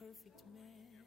perfect man.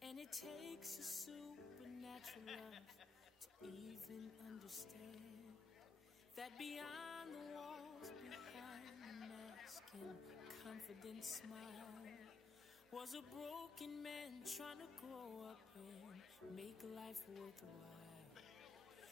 And it takes a supernatural love to even understand that beyond the walls, behind the mask and confident smile, was a broken man trying to grow up and make life worthwhile.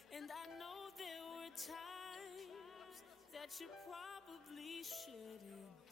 And I know there were times that you probably shouldn't,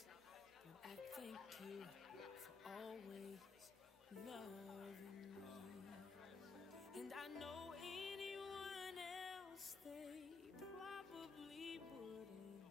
but I thank you always loving me. And I know anyone else they probably wouldn't.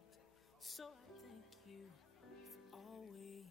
So I thank you for always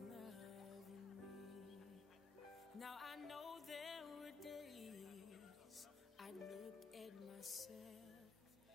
loving me. Now I know there were days I looked at myself.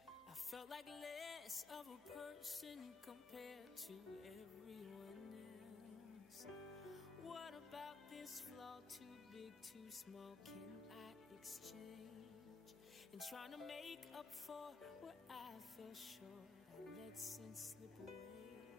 I felt like less of a person compared to everyone else. What about this flaw? Too big, too small? Can I exchange? And trying to make up for what I fell short, I let sense slip away.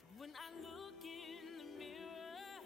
But when I look in the mirror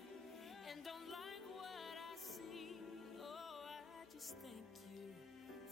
and don't like what I see, oh, I just thank you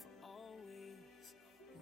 for always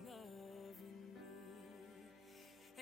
loving me.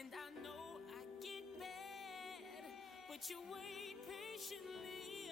And I know I but you wait patiently.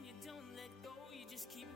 And you don't let go, you just keep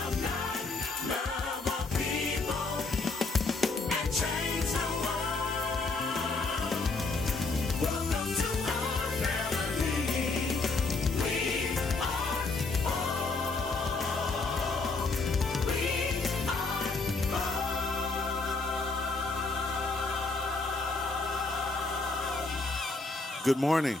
Good morning.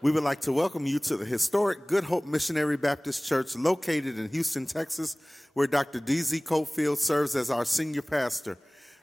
We would like to welcome you to the historic Good Hope Missionary Baptist Church located in Houston, Texas, where Dr. D.Z. Cofield serves as our senior pastor.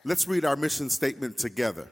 Let's read our mission statement together.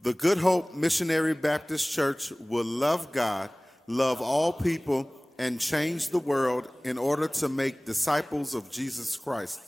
The Good Hope Missionary Baptist Church will love God, love all people, and change the world in order to make disciples of Jesus Christ.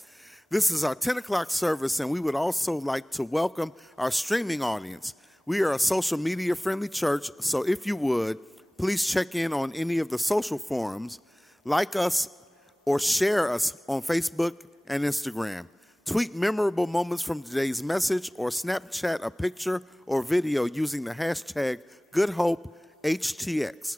This is our 10 o'clock service, and we would also like to welcome our streaming audience. We are a social media friendly church, so if you would, please check in on any of the social forums, like us, or share us on Facebook and Instagram. Tweet memorable moments from today's message or Snapchat a picture or video using the hashtag GoodHopeHTX.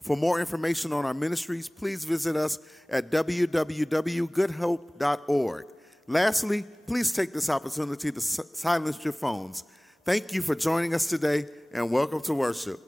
For more information on our ministries, please visit us at www.goodhope.org. Lastly, please take this opportunity to silence your phones. Thank you for joining us today and welcome to worship.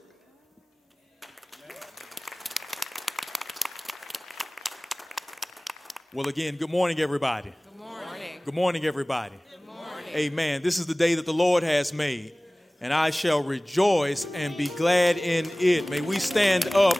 Well, again, good morning, everybody. Good morning. Good morning, everybody. Good morning. Amen. This is the day that the Lord has made, and I shall rejoice and be glad in it. May we stand up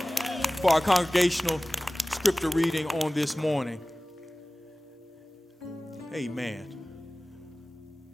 for our congregational scripture reading on this morning. Amen.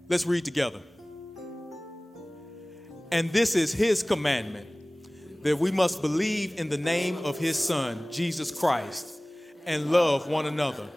Let's read together. And this is his commandment that we must believe in the name of his Son, Jesus Christ, and love one another,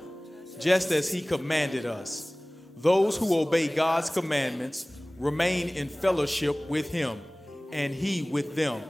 just as he commanded us. Those who obey God's commandments remain in fellowship with him, and he with them.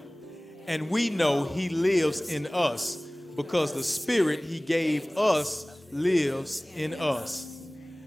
And we know he lives in us because the Spirit he gave us lives in us.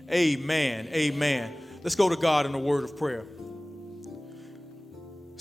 Amen. Amen. Let's go to God in a word of prayer.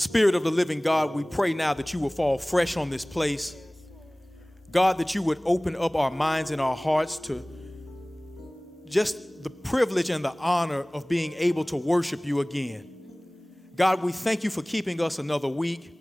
Spirit of the living God, we pray now that you will fall fresh on this place. God, that you would open up our minds and our hearts to just the privilege and the honor of being able to worship you again. God, we thank you for keeping us another week.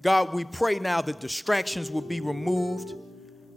God, we pray now that distractions would be removed,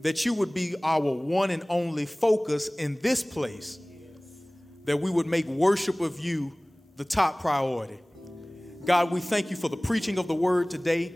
that you would be our one and only focus in this place, that we would make worship of you the top priority. God, we thank you for the preaching of the word today.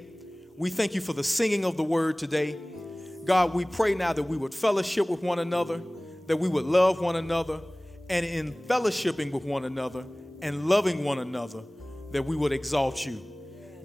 We thank you for the singing of the word today. God, we pray now that we would fellowship with one another, that we would love one another, and in fellowshipping with one another and loving one another, that we would exalt you.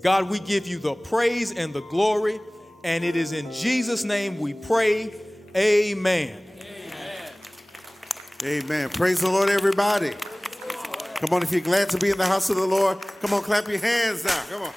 God, we give you the praise and the glory, and it is in Jesus' name we pray. Amen. Amen. Amen. Praise the Lord, everybody. Come on, if you're glad to be in the house of the Lord, come on, clap your hands now. Come on.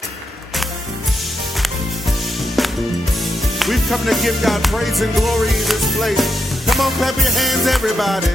We've come to give God praise and glory in this place. Come on, clap your hands, everybody.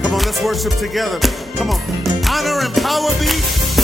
Come on, let's worship together. Come on. Honor and power be.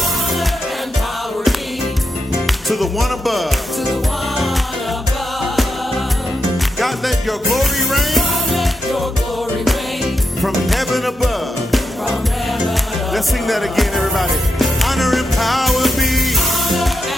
Honor and power be. To the one above. To the one above. God, let your glory reign. Heaven above. Let's sing that again, everybody. Honor and power be.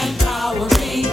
And power be.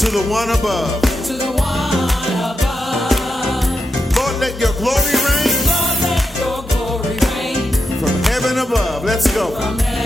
To the one above. To the one above. Lord, let your glory reign. Lord, let your glory reign. From heaven above. Let's go.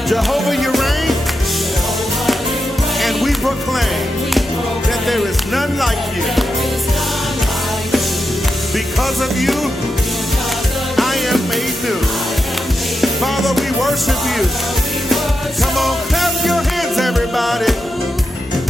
Jehovah, you reign. And we proclaim that there is none like you. Because of you, I am made new. Father, we worship you. Come on, clap your hands, everybody.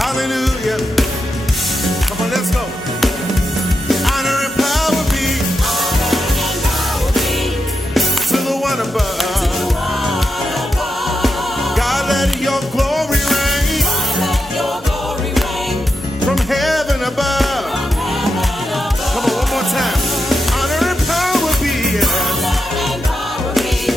Hallelujah. Come on, let's go. Honor and power be to the one above.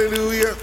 Hallelujah.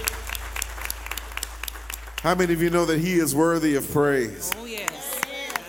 How many of you know that he is worthy of praise? Oh, yes.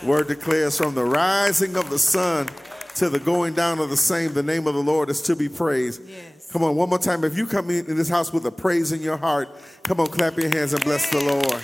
Word declares from the rising of the sun to the going down of the same, the name of the Lord is to be praised. Yes. Come on, one more time. If you come in, in this house with a praise in your heart, come on, clap your hands and bless the Lord.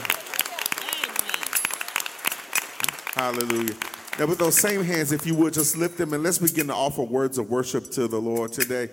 Hallelujah. Now, with those same hands, if you would just lift them and let's begin to offer words of worship to the Lord today.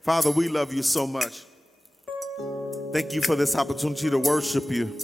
Father, we love you so much. Thank you for this opportunity to worship you.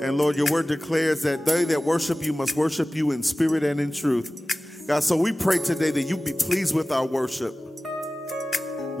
And Lord, your word declares that they that worship you must worship you in spirit and in truth. God, so we pray today that you be pleased with our worship.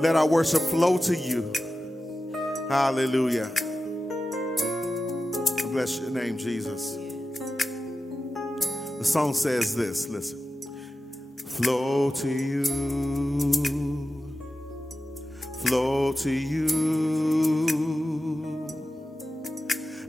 Let our worship flow to you. Hallelujah. Bless your name, Jesus. The song says this listen. Flow to you, flow to you.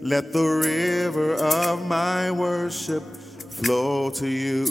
Let the river of my worship flow to you.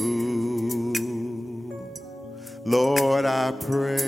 Lord, I pray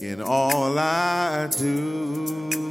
in all I do.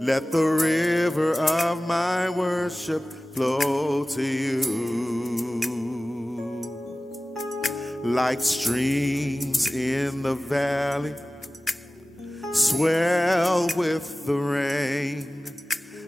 Let the river of my worship flow to you. Like streams in the valley, swell with the rain.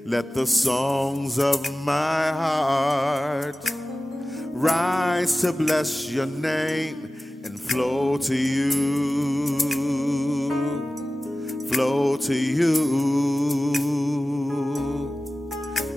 Let the songs of my heart rise to bless your name and flow to you, flow to you.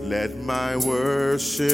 Let my worship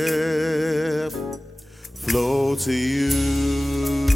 flow to you.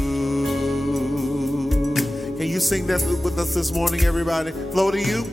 You sing that with us this morning, everybody? Flow to you,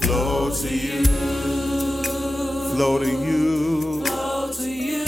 flow to you, flow to you. Flow to you.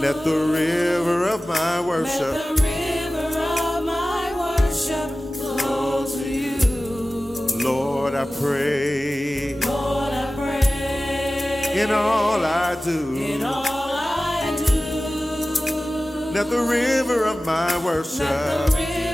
Let the river of my Let worship the river of my worship flow to you. Lord, I pray Lord, I pray in all I do. in all I do. Let the river of my Let worship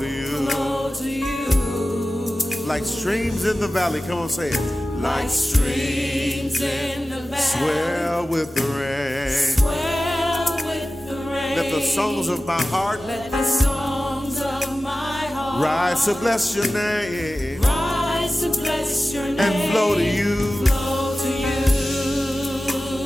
to you. flow to you. Like streams in the valley. Come on, say it. Like Streams in the valley swell with the rain. swell with the rain. Let the songs of my heart Let the songs of my heart rise to bless your name rise to bless your name and flow to you. Flow to you.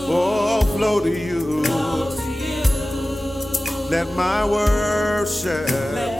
Oh, flow to you. Flow to you. Let my worship Let my worship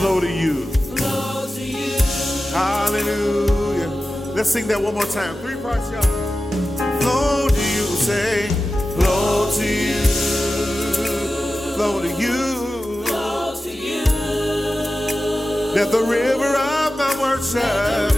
flow to you. flow to you. Hallelujah. Let's sing that one more time. Three parts, y'all. Flow to you, say, flow to you, flow to you. Flow to you. Let the river of my worship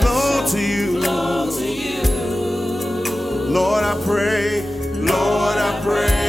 flow to you. Lord, I pray, Lord, I pray,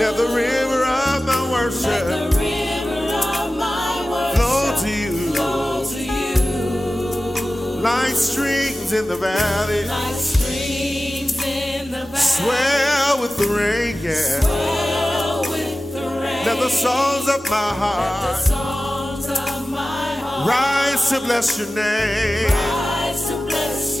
let the river of my the worship river of my flow to you flow to you like streams in the valley, like streams in the valley. swell with the rain, yeah. Swell with the rain. Let the songs of my The heart songs of my heart rise to bless your name rise to bless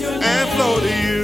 your and name. flow to you,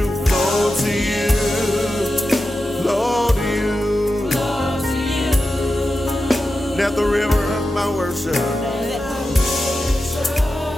Let the river of my worship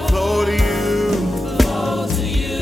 flow to you. Flow to you.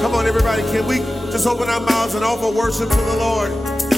Come on, everybody, can we just open our mouths and offer worship to the Lord?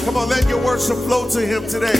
Come on, let your worship flow to Him today.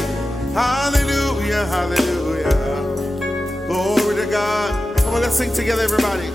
Hallelujah, hallelujah. Glory to God. Come on, let's sing together, everybody.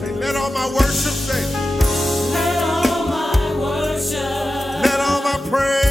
Say, let all my worship say, Let all my worship, let all my praise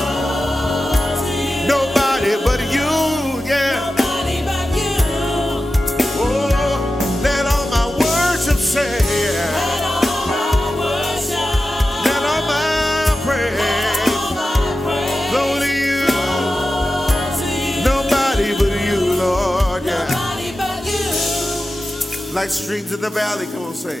Like streams in the valley, come on, say.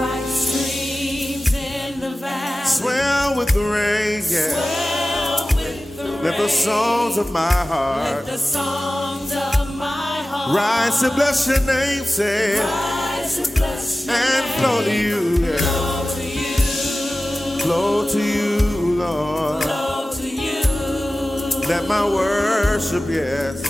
Like streams in the valley. Swell with the rain, yeah. Swell with the Let the songs of my heart Let the songs of my heart rise to bless your name, say, rise to bless your and name. flow to you, yeah. Flow to you. Flow to you, Lord. Flow to you. Let my worship, yes,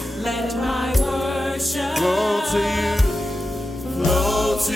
Let my worship flow to you,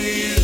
you.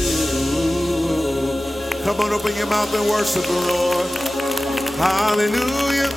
Come on, open your mouth and worship the Lord. Hallelujah.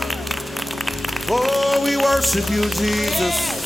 Oh, we worship you, Jesus.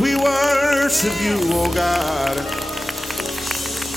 We worship you, oh God.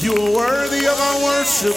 You are worthy of our worship,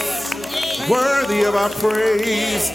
worthy of our praise.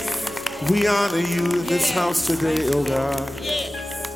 We honor you in this house today, oh God.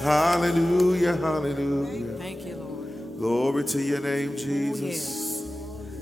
Hallelujah, hallelujah. Thank you, Lord. Glory to your name, oh, Jesus.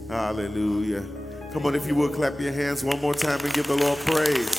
Hallelujah. Come on, if you would clap your hands one more time and give the Lord praise.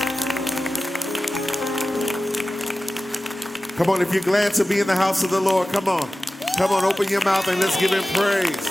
Come on, if you're glad to be in the house of the Lord, come on. Come on, open your mouth and let's give him praise.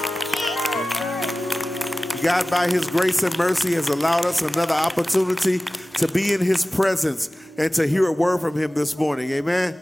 God, by his grace and mercy, has allowed us another opportunity to be in his presence and to hear a word from him this morning. Amen.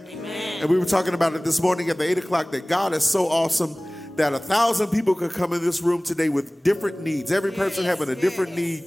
And we were talking about it this morning at the 8 o'clock that God is so awesome that a thousand people could come in this room today with different needs, every person having a different need,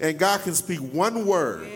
and God can speak one word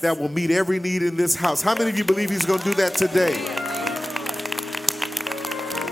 that will meet every need in this house. How many of you believe He's going to do that today?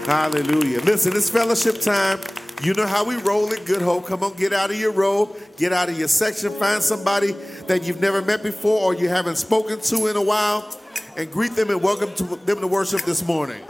Hallelujah. Listen, it's fellowship time. You know how we roll it, Good Hope. Come on, get out of your row, get out of your section, find somebody that you've never met before or you haven't spoken to in a while, and greet them and welcome to them to worship this morning.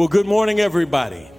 Well, good morning, everybody.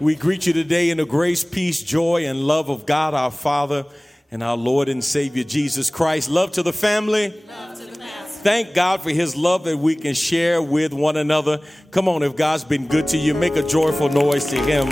We greet you today in the grace, peace, joy, and love of God our Father and our Lord and Savior Jesus Christ. Love to the family. Love to the Thank God for his love that we can share with one another. Come on, if God's been good to you, make a joyful noise to him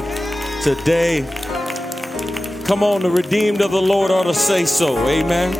today. Come on, the redeemed of the Lord ought to say so. Amen.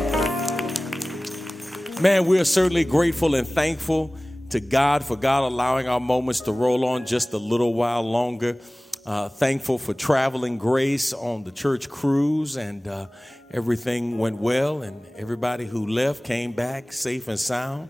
Man, we are certainly grateful and thankful to God for God allowing our moments to roll on just a little while longer. Uh, thankful for traveling grace on the church cruise and uh, everything went well and everybody who left came back safe and sound.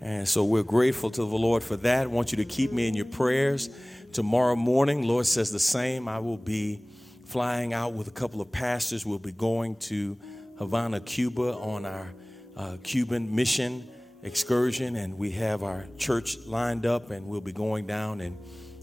And so we're grateful to the Lord for that. I want you to keep me in your prayers. Tomorrow morning, Lord says the same. I will be flying out with a couple of pastors. We'll be going to Havana, Cuba on our uh, Cuban mission excursion, and we have our church lined up, and we'll be going down and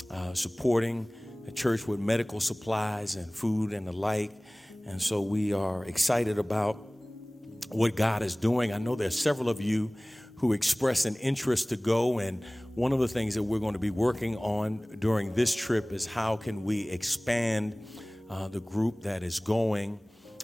uh, supporting the church with medical supplies and food and the like. And so we are excited about what God is doing. I know there's several of you who expressed an interest to go, and one of the things that we're going to be working on during this trip is how can we expand uh, the group that is going,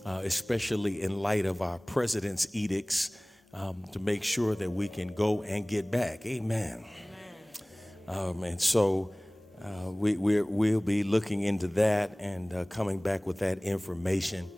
uh, especially in light of our president's edicts um, to make sure that we can go and get back. Amen. Um, and so uh, we, we will be looking into that and uh, coming back with that information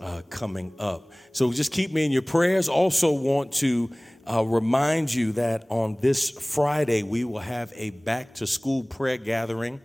uh, coming up. So just keep me in your prayers. Also, want to uh, remind you that on this Friday, we will have a back to school prayer gathering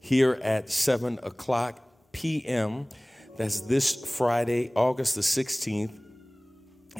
here at 7 o'clock p.m. That's this Friday, August the 16th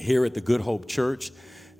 here at the Good Hope Church,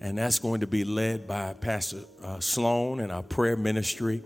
and that's going to be led by Pastor uh, Sloan and our prayer ministry.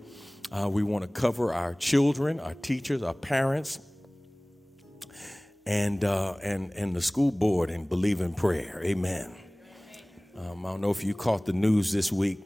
Uh, we want to cover our children, our teachers, our parents, and uh, and and the school board and believe in prayer. Amen. Um, I don't know if you caught the news this week.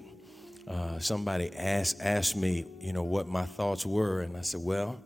Uh, somebody asked asked me, you know, what my thoughts were, and I said, well,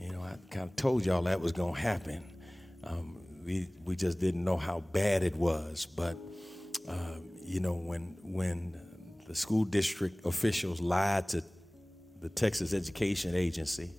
you know, I kind of told y'all that was going to happen. Um, we we just didn't know how bad it was. But uh, you know, when when the school district officials lied to the Texas Education Agency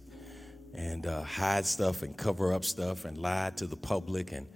and uh, hide stuff and cover up stuff and lied to the public, and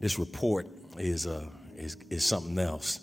this report is uh, is is something else.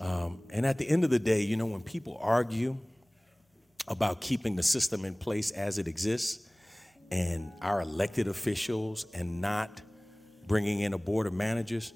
Um, and at the end of the day, you know, when people argue about keeping the system in place as it exists, and our elected officials, and not bringing in a board of managers.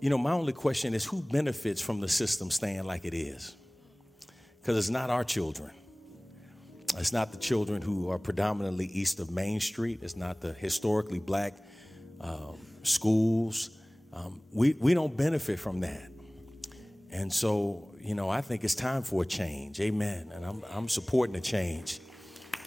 You know, my only question is who benefits from the system staying like it is? Because it's not our children. It's not the children who are predominantly east of Main Street. It's not the historically black um, schools. Um, we, we don't benefit from that. And so, you know, I think it's time for a change. Amen. And I'm, I'm supporting a change.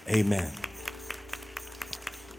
Amen.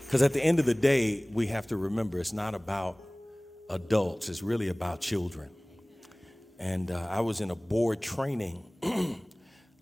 Because at the end of the day, we have to remember it's not about adults, it's really about children. And uh, I was in a board training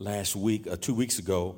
last week, uh, two weeks ago,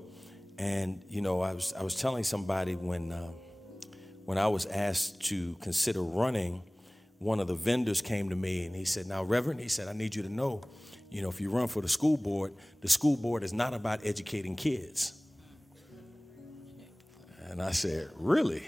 and you know, I was I was telling somebody when uh, when I was asked to consider running, one of the vendors came to me and he said, "Now, Reverend," he said, "I need you to know, you know, if you run for the school board, the school board is not about educating kids." And I said, Really?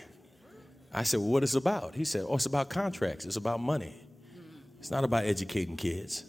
I said, Well, what is it about? He said, Oh, it's about contracts, it's about money. It's not about educating kids.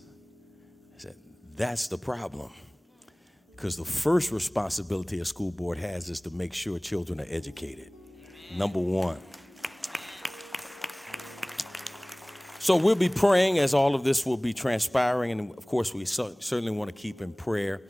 I said, That's the problem. Because the first responsibility a school board has is to make sure children are educated. Number one. So we'll be praying as all of this will be transpiring. And of course, we so, certainly want to keep in prayer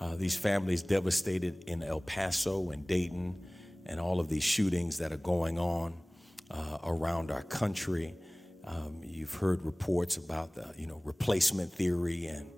uh, these families devastated in El Paso and Dayton and all of these shootings that are going on uh, around our country. Um, you've heard reports about the you know replacement theory and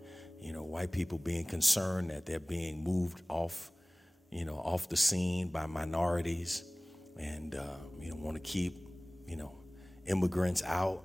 you know, white people being concerned that they're being moved off, you know, off the scene by minorities and, uh, you know, want to keep, you know, immigrants out.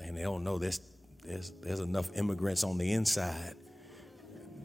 And they don't know there's, there's, there's enough immigrants on the inside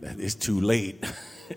that it's too late.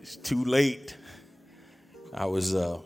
it's too late. I was, uh,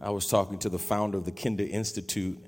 I was talking to the founder of the Kinder Institute,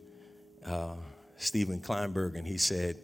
uh, Stephen Klineberg, and he said,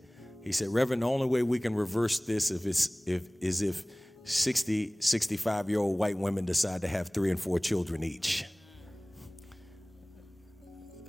he said, Reverend, the only way we can reverse this if it's, if, is if 60, 65 year old white women decide to have three and four children each.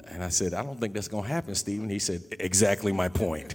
And I said, I don't think that's going to happen, Stephen. He said, Exactly my point.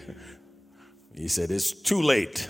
he said, It's too late.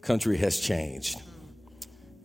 Country has changed.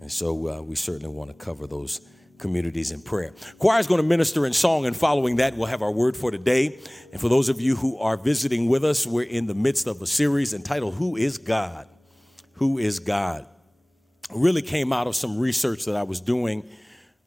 And so uh, we certainly want to cover those communities in prayer. Choir is going to minister in song, and following that, we'll have our word for today. And for those of you who are visiting with us, we're in the midst of a series entitled Who is God? Who is God? It really came out of some research that I was doing.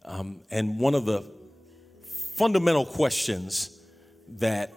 Um, and one of the fundamental questions that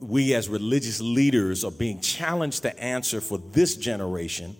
we as religious leaders are being challenged to answer for this generation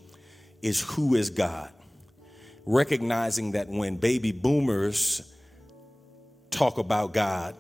is who is God? recognizing that when baby boomers talk about God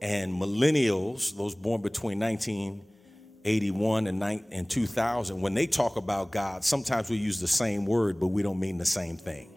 and millennials, those born between 1981 and 2000, when they talk about God, sometimes we use the same word, but we don't mean the same thing.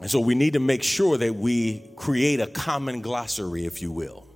And so we need to make sure that we create a common glossary, if you will,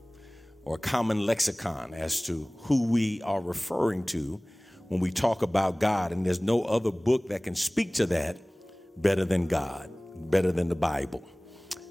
or a common lexicon as to who we are referring to when we talk about God. And there's no other book that can speak to that better than God, better than the Bible.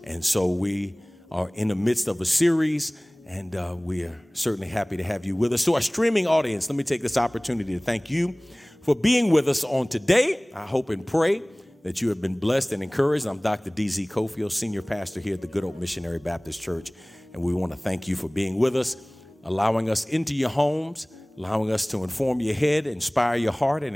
And so we are in the midst of a series, and uh, we are certainly happy to have you with us. To our streaming audience, let me take this opportunity to thank you for being with us on today. I hope and pray that you have been blessed and encouraged. I'm Dr. DZ Cofield, Senior Pastor here at the Good Hope Missionary Baptist Church, and we want to thank you for being with us, allowing us into your homes, allowing us to inform your head, inspire your heart, and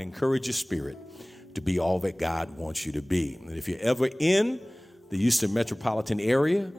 encourage your spirit to be all that God wants you to be. And if you're ever in the Houston metropolitan area,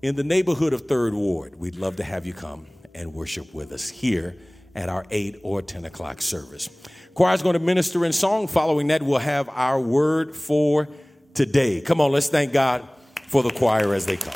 in the neighborhood of Third Ward, we'd love to have you come and worship with us here at our 8 or 10 o'clock service. Choir is going to minister in song. Following that, we'll have our word for today. Come on, let's thank God for the choir as they come.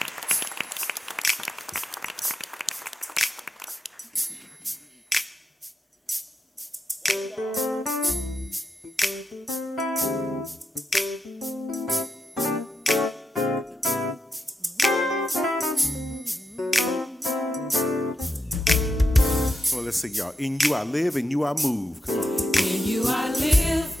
In you I live, in you I move. Come on. In you I live,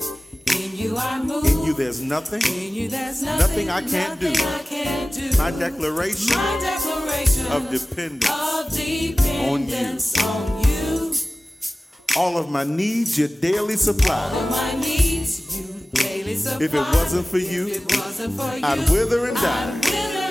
in you I move. In you there's nothing. In you there's nothing, nothing I can't, nothing do. I can't do. My declaration, My declaration of dependence, of dependence on you. On you. All of my needs you daily supply. All of my needs you daily supply. If it wasn't for you, wasn't for you I'd wither and die.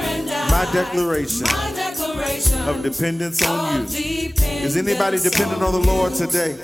My declaration, My declaration of dependence on you. Dependence is anybody dependent on the Lord today?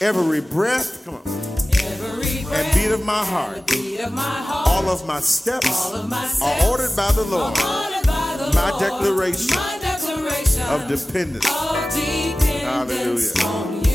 Every breath, come on, Every breath, and beat of my heart, beat of my heart all of my steps, of my steps are ordered by the Lord. By the my, Lord. Declaration my declaration of dependence. Of dependence Hallelujah.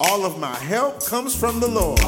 All of my help comes from the Lord.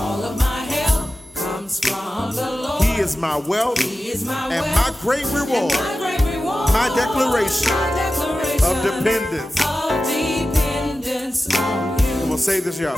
Comes from the Lord. He is my wealth he is my and wealth, my great reward. My, great reward. my declaration, my declaration of dependence. Of dependence on you. And we'll say this, y'all.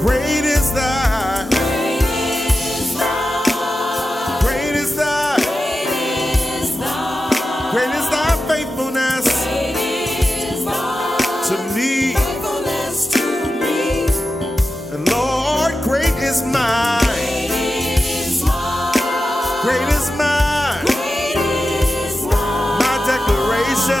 Great is thy.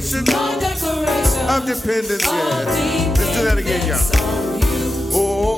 Declaration. Declaration. Of dependence, yeah. Let's do that again, y'all. dependence on you. Oh,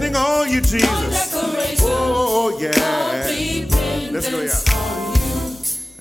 depending on you, Jesus. Oh, yeah. Let's go, yeah.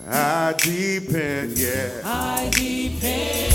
I depend, yeah. I depend.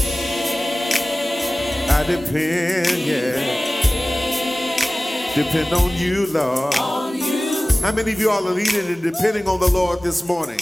I depend, yeah. Depend on you, Lord. How many of you all are leaning and depending on the Lord this morning?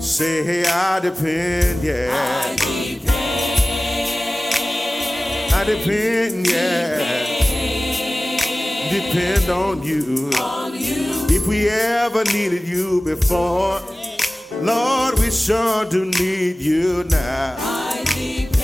Say, hey, I depend, yeah. I depend. I depend, yeah. Depend on you. If we ever needed you before, Lord, we sure do need you now. I depend.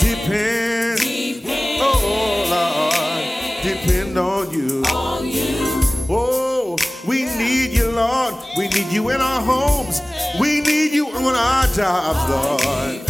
Depend, Depend oh Lord, depend on you. on you. Oh, we need you, Lord. We need you in our homes. We need you on our jobs, Lord.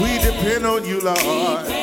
We depend on you, Lord.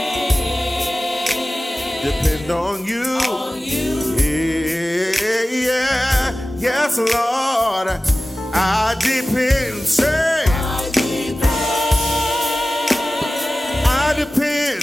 Depend on you. Yeah, yeah, yes, Lord. I depend. Say, I depend.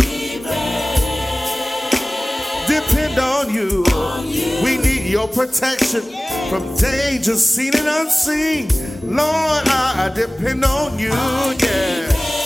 Depend on you. We need your protection from danger seen and unseen. Lord, I depend on you. Yeah. I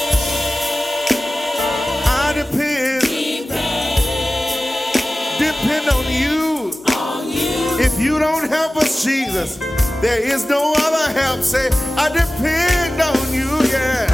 Jesus, there is no other help. Say, I depend on you. Yeah.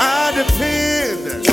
I depend.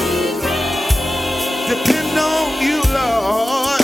Depend on you, Lord.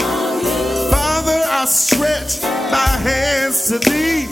Father, I stretch my hands to thee.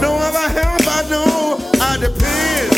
No other help I know. I depend.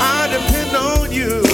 I depend on you.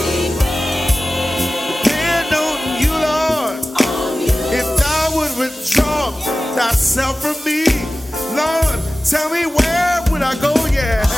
Thyself from me, Lord, tell me where would I go? Yes.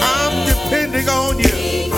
I'm depending on you.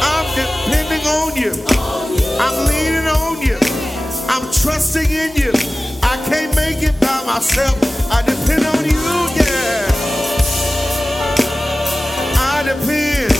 I'm depending on you. I'm leaning on you. I'm trusting in you. I can't make it by myself. I depend on you, yeah. I depend.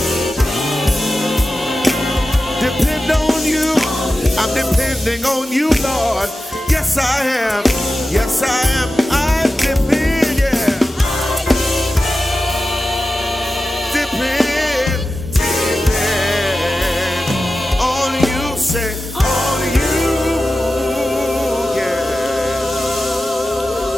Depend on you. I'm depending on you, Lord. Yes, I am. Yes, I am. I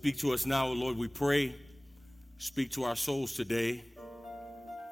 Speak to us now, Lord, we pray. Speak to our souls today.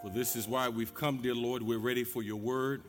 For this is why we've come, dear Lord. We're ready for your word.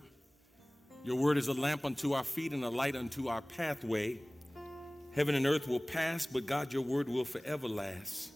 Your word is a lamp unto our feet and a light unto our pathway. Heaven and earth will pass, but God, your word will forever last.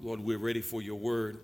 Lord, we're ready for your word.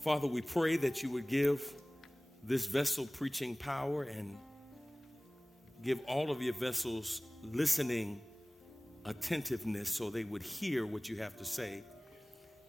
Father, we pray that you would give this vessel preaching power and give all of your vessels listening attentiveness so they would hear what you have to say,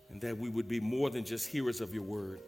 and that we would be more than just hearers of your word,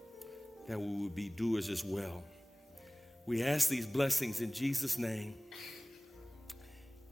that we would be doers as well. We ask these blessings in Jesus' name.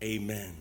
Amen.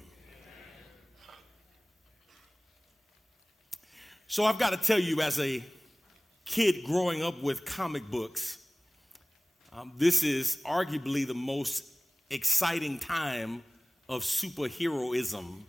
So I've got to tell you, as a kid growing up with comic books, um, this is arguably the most exciting time of superheroism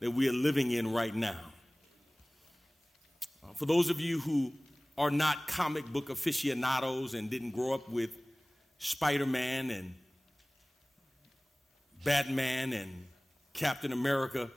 that we are living in right now. Uh, for those of you who are not comic book aficionados and didn't grow up with Spider Man and Batman and Captain America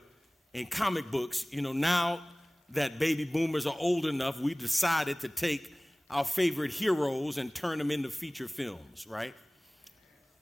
and comic books, you know, now that baby boomers are old enough, we decided to take our favorite heroes and turn them into feature films, right?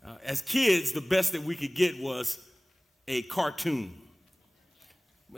Uh, as kids, the best that we could get was a cartoon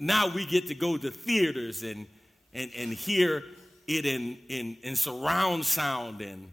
now we get to go to theaters and, and, and hear it in, in, in surround sound and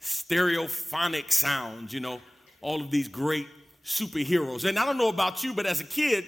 stereophonic sounds, you know, all of these great superheroes. And I don't know about you, but as a kid,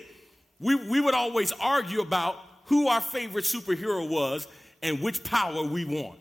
we, we would always argue about who our favorite superhero was and which power we want.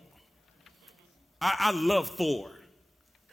I, I love Thor.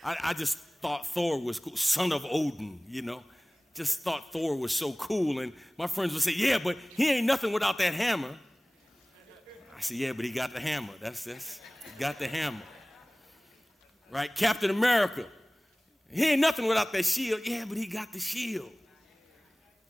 I, I just thought Thor was cool. Son of Odin, you know just thought Thor was so cool. And my friends would say, Yeah, but he ain't nothing without that hammer. I said, Yeah, but he got the hammer. That's that's got the hammer. Right? Captain America. He ain't nothing without that shield. Yeah, but he got the shield.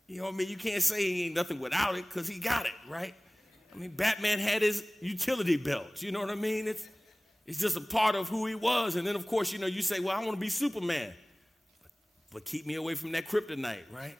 You know what I mean? You can't say he ain't nothing without it because he got it, right? I mean, Batman had his utility belt. You know what I mean? It's, it's just a part of who he was. And then, of course, you know, you say, well, I want to be Superman but keep me away from that kryptonite, right?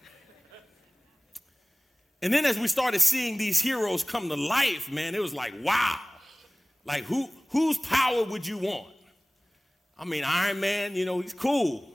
And then as we started seeing these heroes come to life, man, it was like, wow. Like who whose power would you want? I mean, Iron Man, you know, he's cool.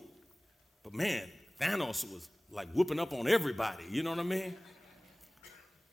But man, Thanos was like whooping up on everybody, you know what I mean?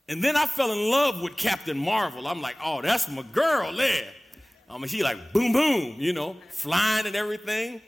And then I fell in love with Captain Marvel. I'm like, oh, that's my girl there. I mean, she like boom, boom, you know, flying and everything.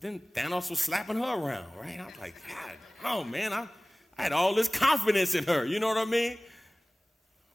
But then Thanos was slapping her around, right? I was like, God, oh man, I, I had all this confidence in her. You know what I mean?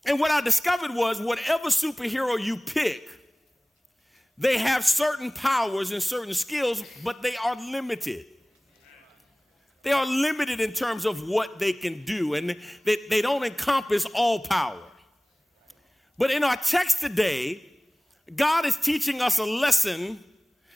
And what I discovered was whatever superhero you pick, they have certain powers and certain skills, but they are limited. They are limited in terms of what they can do, and they, they don't encompass all power. But in our text today, God is teaching us a lesson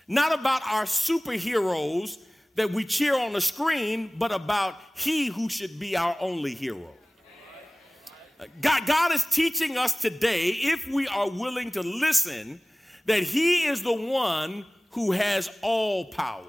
not about our superheroes that we cheer on the screen, but about He who should be our only hero. God, God is teaching us today, if we are willing to listen, that He is the one who has all power.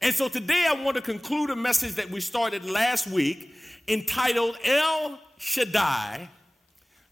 And so today I want to conclude a message that we started last week entitled El Shaddai,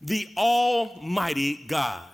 the Almighty God.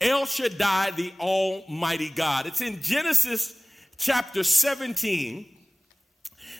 El Shaddai, the Almighty God. It's in Genesis chapter 17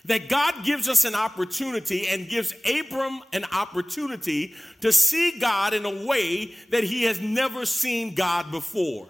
that God gives us an opportunity and gives Abram an opportunity to see God in a way that he has never seen God before.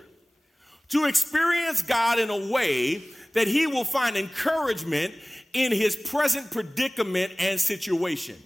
To experience God in a way that he will find encouragement in his present predicament and situation.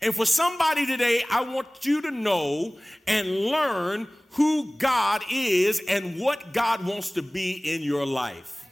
And for somebody today, I want you to know and learn who God is and what God wants to be in your life.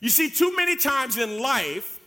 You see, too many times in life,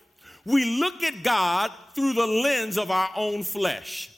we look at God through the lens of our own flesh.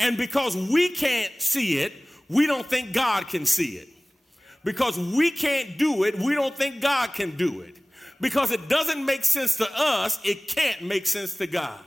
And because we can't see it, we don't think God can see it. Because we can't do it, we don't think God can do it. Because it doesn't make sense to us, it can't make sense to God.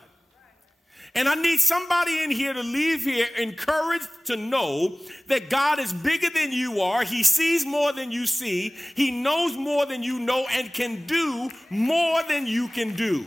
And I need somebody in here to leave here encouraged to know that God is bigger than you are. He sees more than you see. He knows more than you know and can do more than you can do.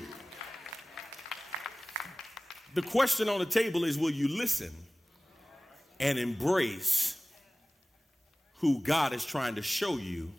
The question on the table is will you listen and embrace who God is trying to show you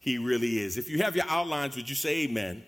he really is? If you have your outlines, would you say amen?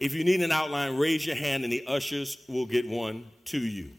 If you need an outline, raise your hand and the ushers will get one to you.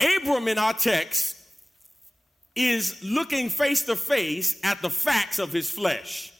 Abram in our text is looking face to face at the facts of his flesh.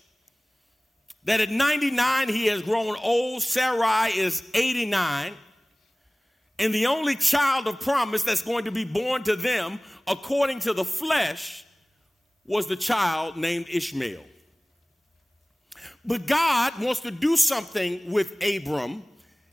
That at 99 he has grown old, Sarai is 89, and the only child of promise that's going to be born to them, according to the flesh, was the child named Ishmael. But God wants to do something with Abram.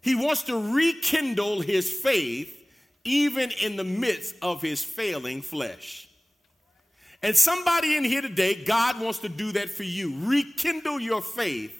He wants to rekindle his faith even in the midst of his failing flesh. And somebody in here today, God wants to do that for you. Rekindle your faith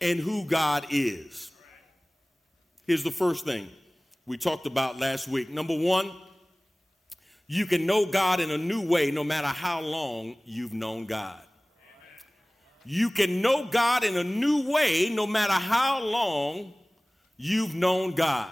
in who God is. Here's the first thing we talked about last week. Number one, you can know God in a new way no matter how long you've known God. You can know God in a new way no matter how long you've known God.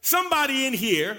Somebody in here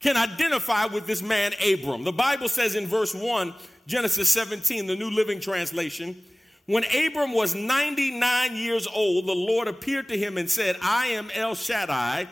can identify with this man Abram. The Bible says in verse 1, Genesis 17, the New Living Translation, when Abram was 99 years old, the Lord appeared to him and said, I am El Shaddai,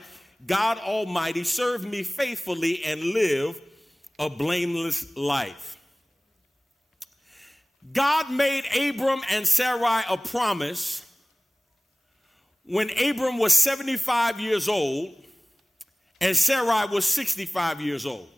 God Almighty. Serve me faithfully and live a blameless life. God made Abram and Sarai a promise when Abram was 75 years old and Sarai was 65 years old,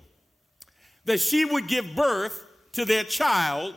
that she would give birth to their child,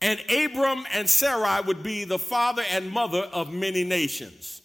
and Abram and Sarai would be the father and mother of many nations.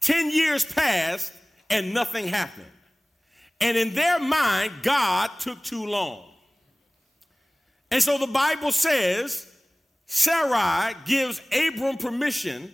Ten years passed and nothing happened. And in their mind, God took too long. And so the Bible says Sarai gives Abram permission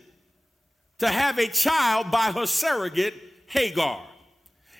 to have a child by her surrogate, Hagar.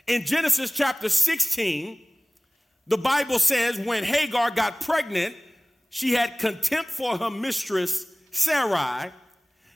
In Genesis chapter 16, the Bible says when Hagar got pregnant, she had contempt for her mistress, Sarai.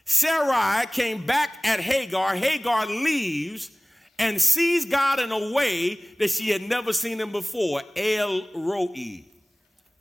Sarai came back at Hagar. Hagar leaves and sees God in a way that she had never seen him before El Roi,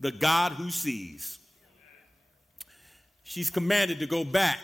the God who sees. She's commanded to go back,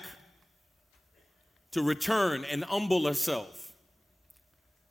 to return and humble herself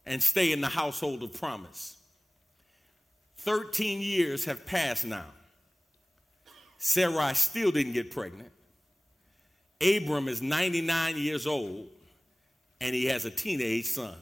and stay in the household of promise. 13 years have passed now. Sarai still didn't get pregnant. Abram is 99 years old and he has a teenage son.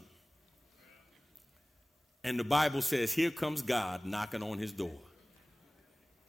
And the Bible says, Here comes God knocking on his door.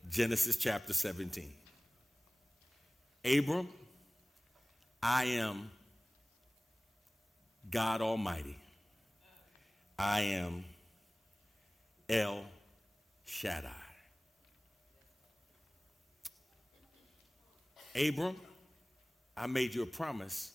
Genesis chapter 17. Abram, I am God Almighty. I am El Shaddai. Abram, I made you a promise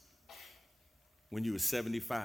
when you were 75.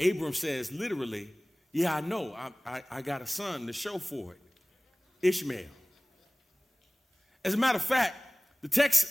Abram says, literally, yeah, I know. I, I, I, got a son to show for it Ishmael. As a matter of fact, the text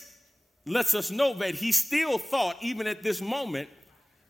lets us know that he still thought, even at this moment,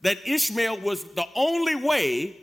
that Ishmael was the only way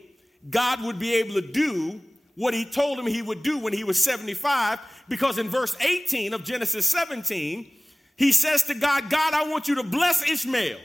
God would be able to do what he told him he would do when he was 75, because in verse 18 of Genesis 17, he says to God, God, I want you to bless Ishmael.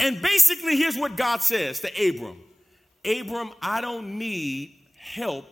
And basically, here's what God says to Abram Abram, I don't need help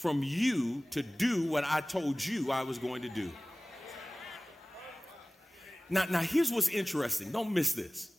from you to do what I told you I was going to do. Now, now here's what's interesting. Don't miss this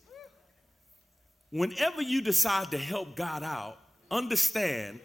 whenever you decide to help God out, understand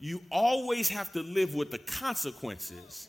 you always have to live with the consequences,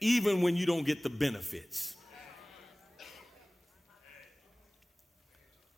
even when you don't get the benefits.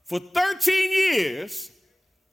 For 13 years,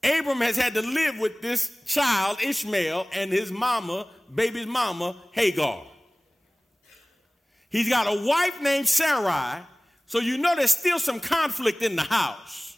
Abram has had to live with this child, Ishmael, and his mama, baby's mama, Hagar. He's got a wife named Sarai, so you know there's still some conflict in the house.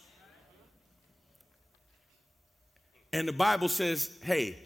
And the Bible says, hey,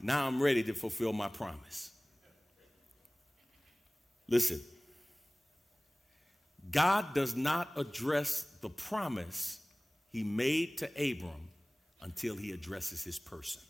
now I'm ready to fulfill my promise. Listen, God does not address the promise he made to Abram until he addresses his person.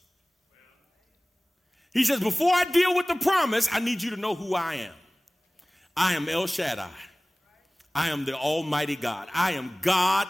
He says, Before I deal with the promise, I need you to know who I am. I am El Shaddai. I am the Almighty God. I am God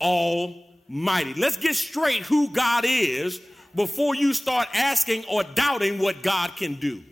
Almighty. Let's get straight who God is before you start asking or doubting what God can do.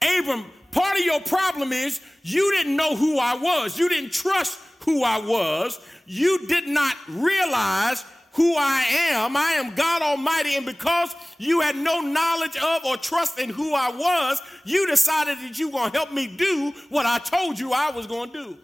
Abram, part of your problem is you didn't know who I was. You didn't trust who I was. You did not realize who I am. I am God Almighty. And because you had no knowledge of or trust in who I was, you decided that you were going to help me do what I told you I was going to do.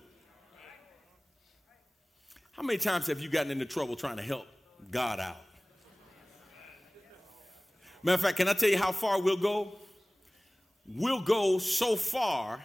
How many times have you gotten into trouble trying to help God out? Matter of fact, can I tell you how far we'll go? We'll go so far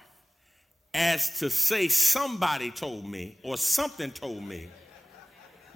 as to say somebody told me or something told me,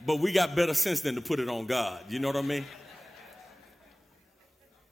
but we got better sense than to put it on God. You know what I mean?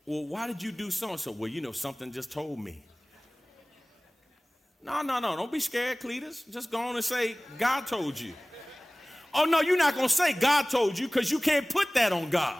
Well, why did you do so and so? Well, you know, something just told me. No, no, no. Don't be scared, Cletus. Just go on and say, God told you. Oh, no, you're not going to say God told you because you can't put that on God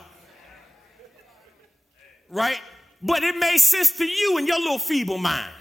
right? But it made sense to you in your little feeble mind.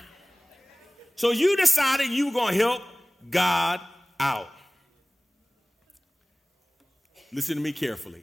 So you decided you were going to help God out. Listen to me carefully.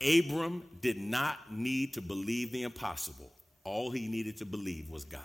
Abram did not need to believe the impossible. All he needed to believe was God.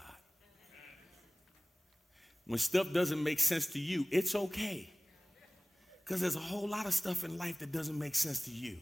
When stuff doesn't make sense to you, it's okay. Because there's a whole lot of stuff in life that doesn't make sense to you.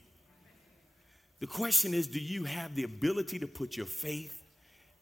The question is do you have the ability to put your faith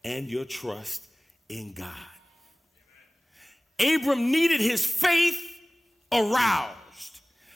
and your trust in God? Abram needed his faith aroused.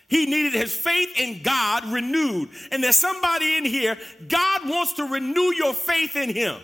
He needed his faith in God renewed. And there's somebody in here, God wants to renew your faith in him.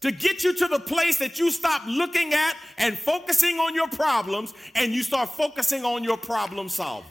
To get you to the place that you stop looking at and focusing on your problems and you start focusing on your problem solver.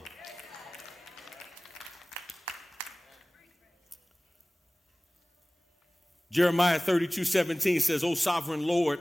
Jeremiah 32 17 says, O sovereign Lord,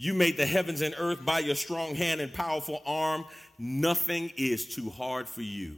you made the heavens and earth by your strong hand and powerful arm. Nothing is too hard for you.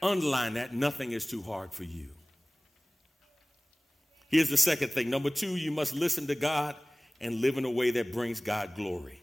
Underline that nothing is too hard for you. Here's the second thing. Number two, you must listen to God and live in a way that brings God glory.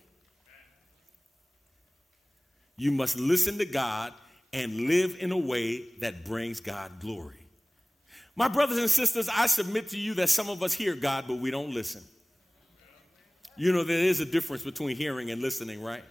You must listen to God and live in a way that brings God glory. My brothers and sisters, I submit to you that some of us hear God, but we don't listen. You know, there is a difference between hearing and listening, right?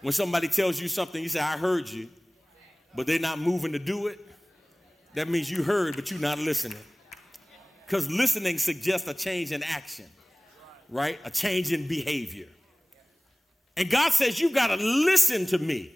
When somebody tells you something, you say, I heard you, but they're not moving to do it. That means you heard, but you're not listening. Because listening suggests a change in action, right? A change in behavior. And God says, You've got to listen to me.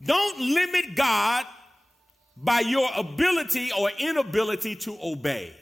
Don't limit God by your ability or inability to obey.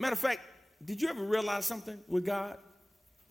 Matter of fact, did you ever realize something with God?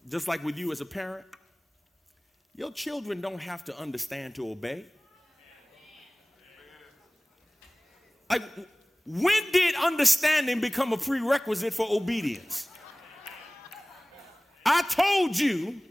Just like with you as a parent? Your children don't have to understand to obey. Like, when did understanding become a prerequisite for obedience? I told you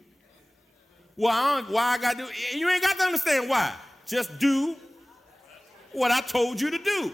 well, why I got to do You ain't got to understand why. Just do what I told you to do.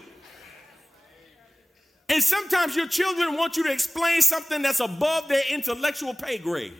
And sometimes your children want you to explain something that's above their intellectual pay grade.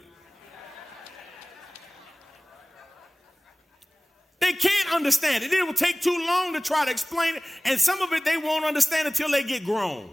They can't understand it. It will take too long to try to explain it, and some of it they won't understand until they get grown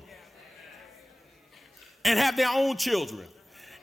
and have their own children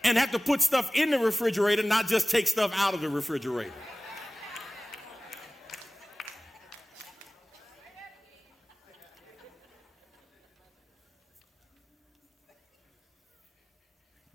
and have to put stuff in the refrigerator, not just take stuff out of the refrigerator.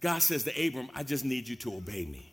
God says to Abram, I just need you to obey me.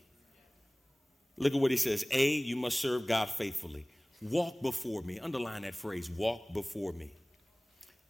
Look at what he says A, you must serve God faithfully. Walk before me. Underline that phrase walk before me.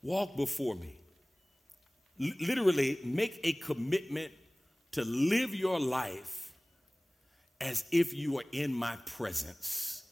Walk before me. L- literally, make a commitment to live your life as if you are in my presence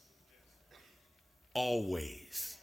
always.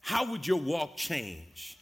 How would your walk change?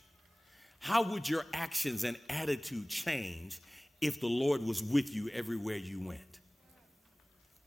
How would your actions and attitude change if the Lord was with you everywhere you went?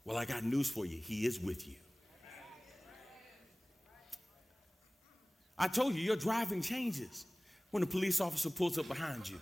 Well, I got news for you. He is with you. I told you, your driving changes when a police officer pulls up behind you.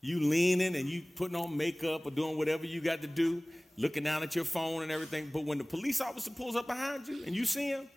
You leaning and you putting on makeup or doing whatever you got to do, looking down at your phone and everything. But when the police officer pulls up behind you and you see him,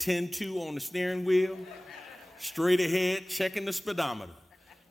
10 2 on the steering wheel, straight ahead, checking the speedometer,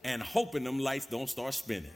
and hoping them lights don't start spinning.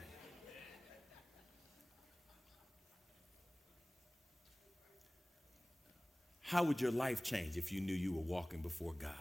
How would your life change if you knew you were walking before God?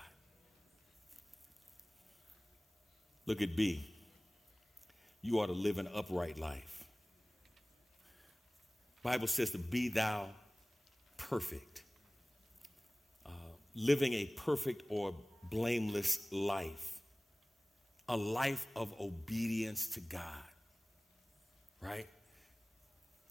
Look at B. You ought to live an upright life. Bible says to be thou perfect. Uh, living a perfect or blameless life. A life of obedience to God. Right?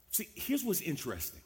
See, here's what's interesting.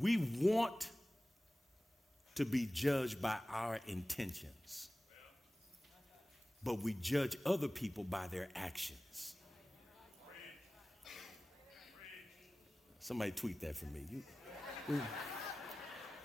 We want to be judged by our intentions, but we judge other people by their actions. Somebody tweet that for me. You,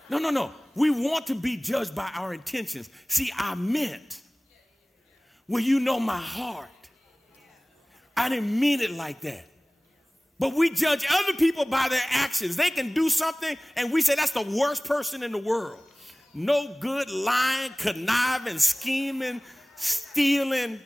no, no, no. We want to be judged by our intentions. See, I meant, well, you know my heart. I didn't mean it like that. But we judge other people by their actions. They can do something, and we say that's the worst person in the world. No good, lying, conniving, scheming, stealing.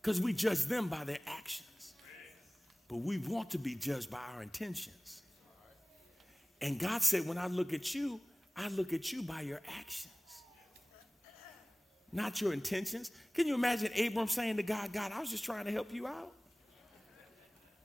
Because we judge them by their actions. But we want to be judged by our intentions. And God said, when I look at you, I look at you by your actions, not your intentions. Can you imagine Abram saying to God, God, I was just trying to help you out?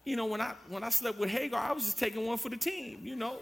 you know, when I when I slept with Hagar, I was just taking one for the team, you know.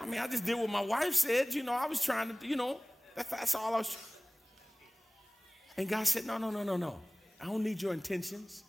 I mean, I just did what my wife said, you know, I was trying to, you know, that's, that's all I was. And God said, No, no, no, no, no. I don't need your intentions.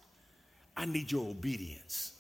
I need your obedience.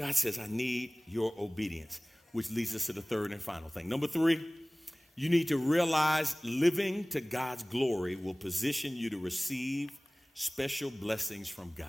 God says, I need your obedience, which leads us to the third and final thing. Number three, you need to realize living to God's glory will position you to receive special blessings from God.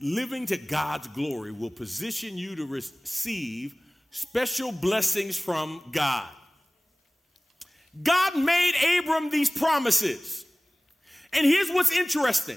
Living to God's glory will position you to receive special blessings from God. God made Abram these promises. And here's what's interesting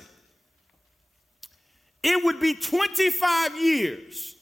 it would be 25 years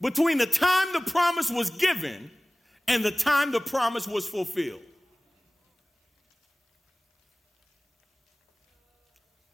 between the time the promise was given and the time the promise was fulfilled.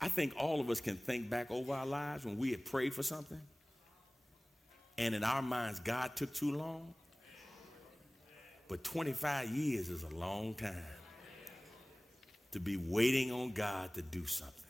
I think all of us can think back over our lives when we had prayed for something, and in our minds, God took too long. But 25 years is a long time to be waiting on God to do something.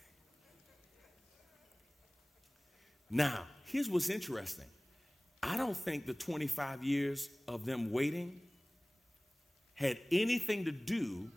Now, here's what's interesting. I don't think the 25 years of them waiting had anything to do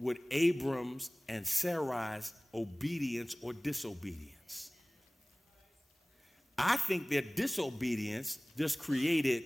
with Abram's and Sarai's obedience or disobedience. I think their disobedience just created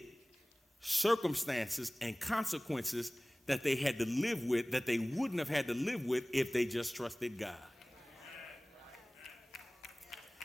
circumstances and consequences that they had to live with that they wouldn't have had to live with if they just trusted God.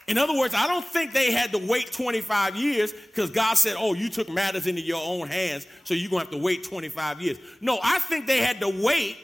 In other words, I don't think they had to wait 25 years because God said, Oh, you took matters into your own hands, so you're going to have to wait 25 years. No, I think they had to wait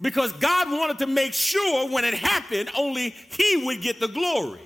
because God wanted to make sure when it happened, only He would get the glory.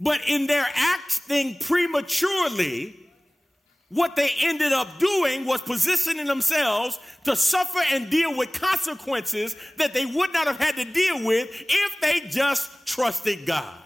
But in their acting prematurely, what they ended up doing was positioning themselves to suffer and deal with consequences that they would not have had to deal with if they just trusted God.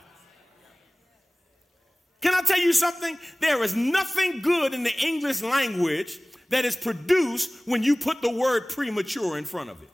Can I tell you something? There is nothing good in the English language that is produced when you put the word premature in front of it.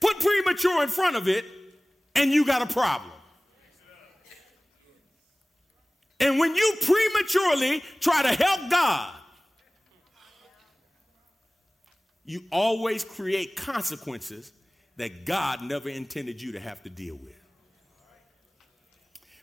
Put premature in front of it, and you got a problem. And when you prematurely try to help God, you always create consequences that God never intended you to have to deal with.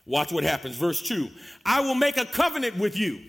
Watch what happens. Verse 2 I will make a covenant with you.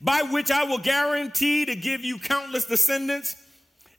by which I will guarantee to give you countless descendants.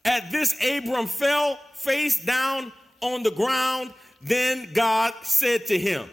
At this, Abram fell face down on the ground. Then God said to him,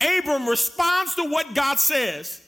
Abram responds to what God says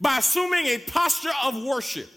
by assuming a posture of worship.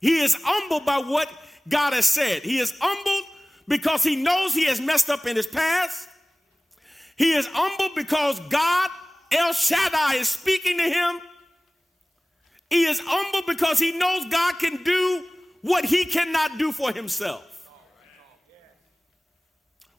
He is humbled by what God has said. He is humbled because he knows he has messed up in his past. He is humbled because God, El Shaddai, is speaking to him. He is humbled because he knows God can do what he cannot do for himself.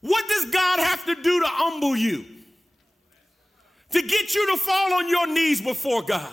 What does God have to do to humble you? To get you to fall on your knees before God?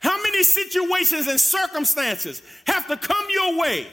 How many situations and circumstances have to come your way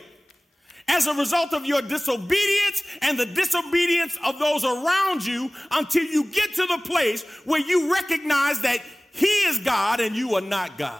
as a result of your disobedience and the disobedience of those around you until you get to the place where you recognize that He is God and you are not God?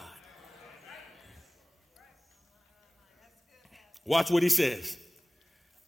Watch what He says.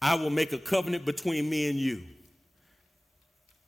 I will make a covenant between me and you.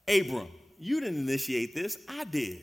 Abram, you didn't initiate this, I did.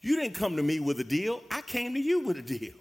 You didn't come to me with a deal, I came to you with a deal.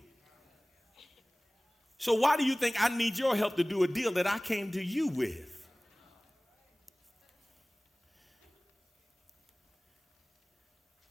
So, why do you think I need your help to do a deal that I came to you with?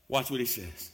Watch what he says.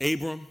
Abram,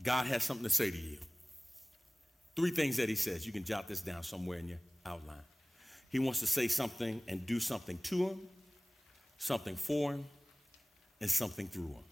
God has something to say to you. Three things that he says. You can jot this down somewhere in your outline. He wants to say something and do something to him something for him, and something through him.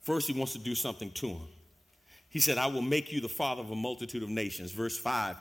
First, he wants to do something to him. He said, I will make you the father of a multitude of nations. Verse 5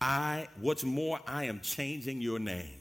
I, what's more, I am changing your name.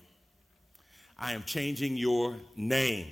I am changing your name.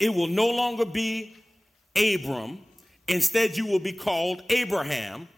It will no longer be Abram. Instead, you will be called Abraham,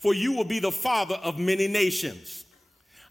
for you will be the father of many nations.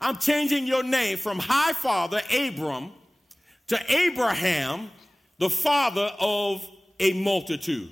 I'm changing your name from High Father Abram to Abraham, the father of a multitude.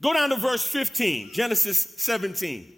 Go down to verse 15, Genesis 17.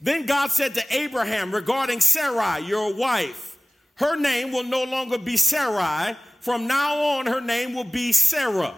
Then God said to Abraham regarding Sarai, your wife, her name will no longer be Sarai. From now on, her name will be Sarah.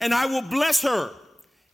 And I will bless her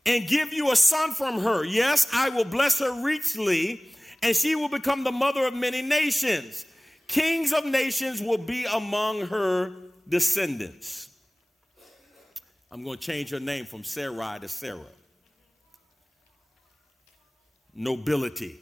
and give you a son from her. Yes, I will bless her richly, and she will become the mother of many nations. Kings of nations will be among her descendants. I'm going to change her name from Sarai to Sarah. Nobility,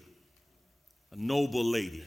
a noble lady,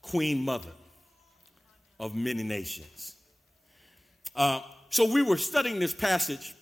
queen mother of many nations. Uh, so we were studying this passage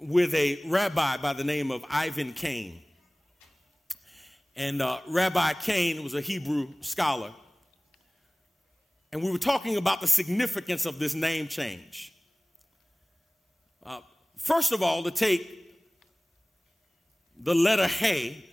with a rabbi by the name of Ivan Kane. And uh, Rabbi Kane was a Hebrew scholar. And we were talking about the significance of this name change. Uh, first of all, to take the letter Hey,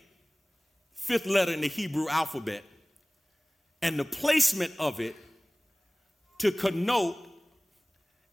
fifth letter in the Hebrew alphabet, and the placement of it to connote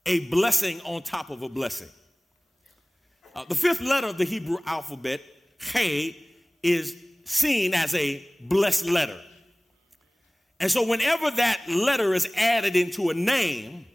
a blessing on top of a blessing. Uh, the fifth letter of the Hebrew alphabet, Hey, is seen as a blessed letter. And so, whenever that letter is added into a name,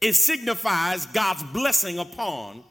it signifies God's blessing upon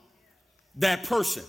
that person.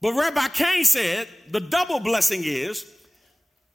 But Rabbi Kane said the double blessing is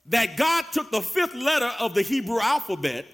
that God took the fifth letter of the Hebrew alphabet,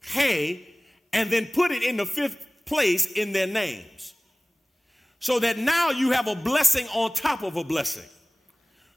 Hey, and then put it in the fifth place in their names. So that now you have a blessing on top of a blessing.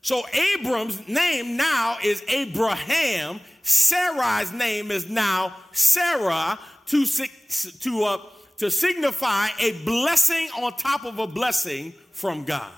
So Abram's name now is Abraham. Sarai's name is now Sarah to, to, uh, to signify a blessing on top of a blessing from God.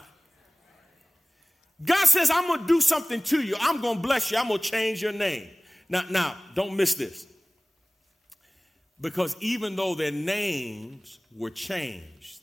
God says, I'm going to do something to you. I'm going to bless you. I'm going to change your name. Now, now, don't miss this. Because even though their names were changed,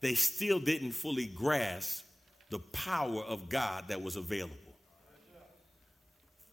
they still didn't fully grasp the power of God that was available.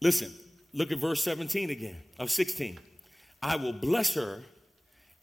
Listen, look at verse 17 again, of 16. I will bless her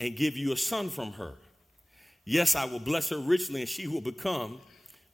and give you a son from her. Yes, I will bless her richly, and she will become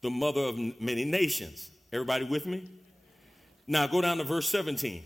the mother of many nations. Everybody with me? Now go down to verse 17.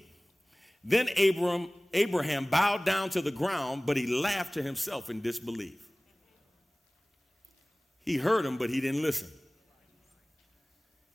Then Abram, Abraham bowed down to the ground, but he laughed to himself in disbelief. He heard him, but he didn't listen.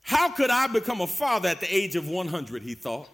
How could I become a father at the age of 100? He thought.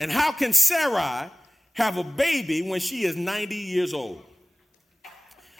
And how can Sarai have a baby when she is 90 years old?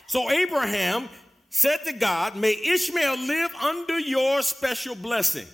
So Abraham said to God, May Ishmael live under your special blessing.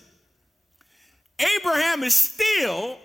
Abraham is still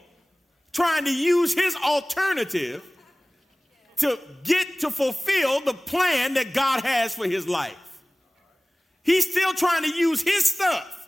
trying to use his alternative to get to fulfill the plan that God has for his life. He's still trying to use his stuff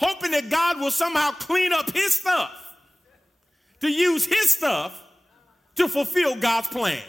hoping that God will somehow clean up his stuff, to use his stuff to fulfill God's plan.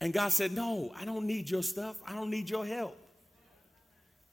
And God said, No, I don't need your stuff. I don't need your help.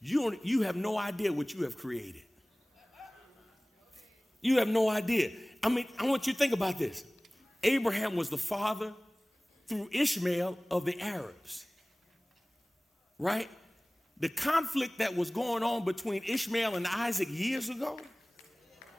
You, you have no idea what you have created. You have no idea. I mean, I want you to think about this. Abraham was the father through Ishmael of the Arabs, right? the conflict that was going on between Ishmael and Isaac years ago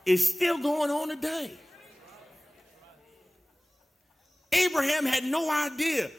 is still going on today. Abraham had no idea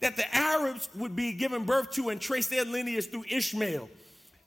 that the Arabs would be given birth to and trace their lineage through Ishmael,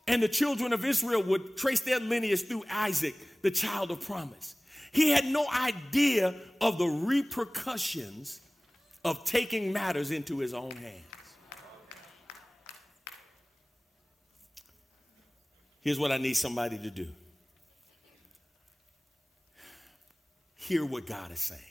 and the children of Israel would trace their lineage through Isaac, the child of promise. He had no idea of the repercussions of taking matters into his own hands. Here's what I need somebody to do hear what God is saying.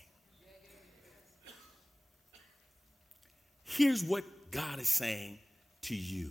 Here's what God is saying to you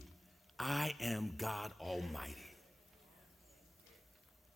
I am God Almighty.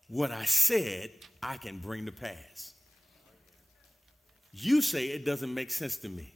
What I said, I can bring to pass. You say it doesn't make sense to me.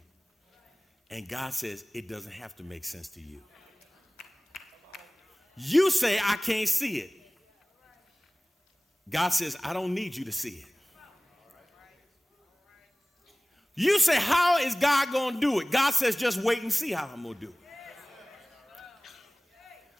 And God says it doesn't have to make sense to you. You say, I can't see it. God says, I don't need you to see it. You say, How is God going to do it? God says, Just wait and see how I'm going to do it.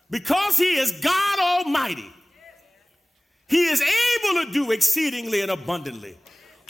Because He is God Almighty, He is able to do exceedingly and abundantly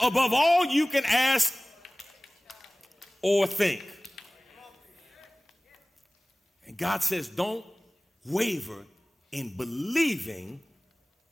above all you can ask or think. And God says, Don't waver in believing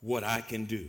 what I can do.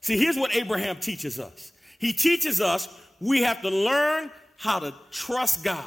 See, here's what Abraham teaches us he teaches us we have to learn how to trust God,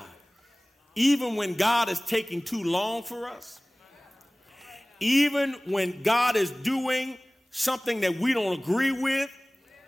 even when God is taking too long for us, even when God is doing something that we don't agree with.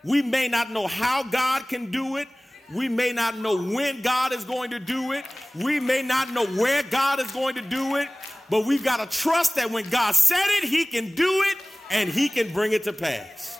We may not know how God can do it. We may not know when God is going to do it. We may not know where God is going to do it. But we've got to trust that when God said it, He can do it and He can bring it to pass.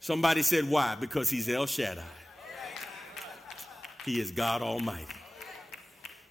Somebody said, Why? Because He's El Shaddai. He is God Almighty.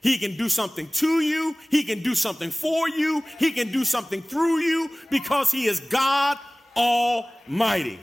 He can do something to you, He can do something for you, He can do something through you because He is God Almighty.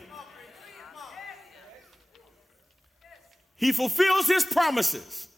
He fulfills his promises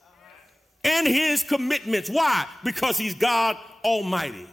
and his commitments. Why? Because he's God Almighty.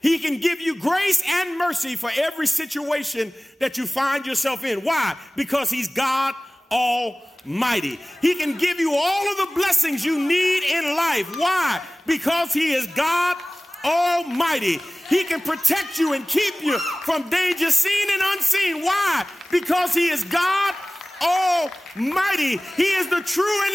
He can give you grace and mercy for every situation that you find yourself in. Why? Because he's God Almighty. He can give you all of the blessings you need in life. Why? Because he is God Almighty. He can protect you and keep you from danger seen and unseen. Why? Because he is God Almighty. He is the true and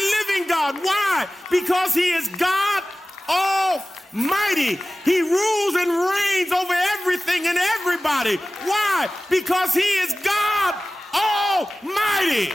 living God. Why? Because He is God Almighty. He rules and reigns over everything and everybody. Why? Because He is God Almighty.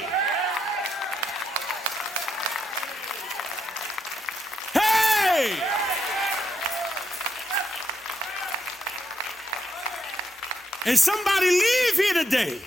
Hey! And somebody leave here today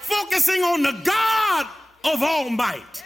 focusing on the God of all might,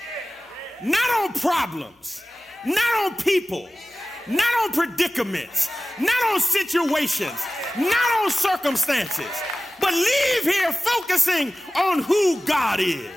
not on problems, not on people, not on predicaments, not on situations, not on circumstances, but leave here focusing on who God is.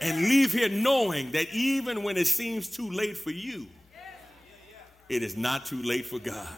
And leave here knowing that even when it seems too late for you, It is not too late for God.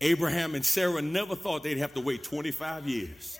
Abraham and Sarah never thought they'd have to wait 25 years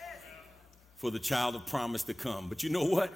for the child of promise to come. But you know what?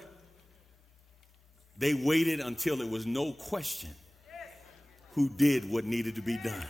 They waited until there was no question who did what needed to be done.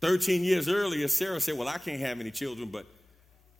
13 years earlier, Sarah said, Well, I can't have any children, but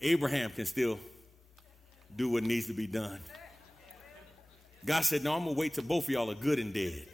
Abraham can still do what needs to be done. God said, No, I'm going to wait till both of y'all are good and dead.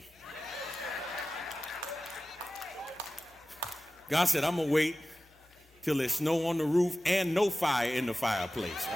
God said, I'm going to wait till there's snow on the roof and no fire in the fireplace.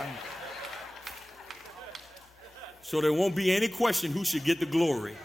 So there won't be any question who should get the glory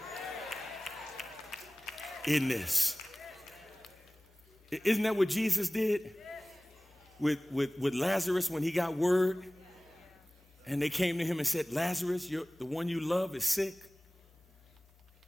in this. Isn't that what Jesus did with, with, with Lazarus when he got word? And they came to him and said, Lazarus, the one you love, is sick.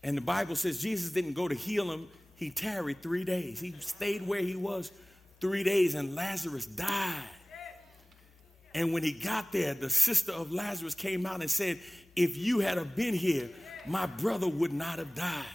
And the Bible says Jesus didn't go to heal him, he tarried three days. He stayed where he was three days, and Lazarus died. And when he got there, the sister of Lazarus came out and said, If you had been here, my brother would not have died.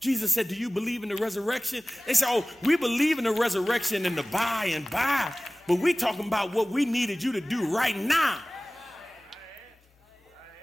Jesus said, Do you believe in the resurrection? They said, Oh, we believe in the resurrection and the by and by, but we talking about what we needed you to do right now.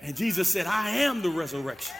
And Jesus said, I am the resurrection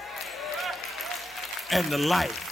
and the life.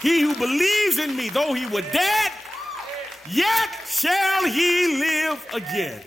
He who believes in me, though he were dead, yet shall he live again.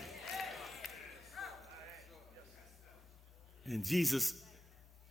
And Jesus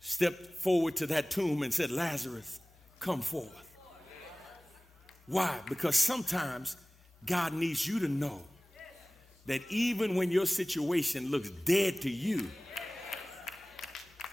stepped forward to that tomb and said, Lazarus, come forth. Why? Because sometimes God needs you to know that even when your situation looks dead to you,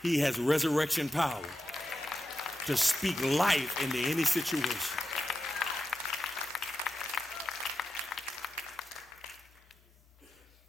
He has resurrection power to speak life into any situation.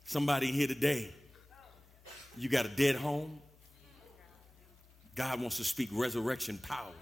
Somebody here today, you got a dead home. God wants to speak resurrection power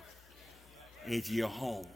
into your home.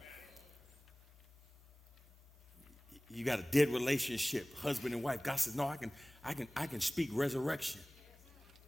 You got a dead relationship, husband and wife. God says, No, I can, I can, I can speak resurrection.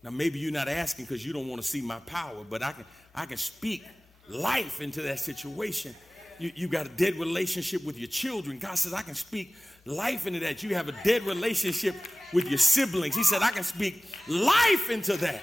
Now maybe you're not asking because you don't want to see my power, but I can, I can speak life into that situation. You, you got a dead relationship with your children. God says, I can speak life into that. You have a dead relationship with your siblings. He said, I can speak life into that.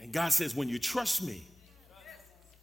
And God says, when you trust me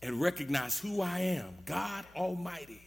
and recognize who I am, God Almighty,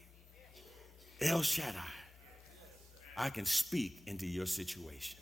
El Shaddai, I can speak into your situation.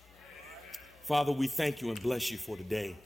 Father, we thank you and bless you for today.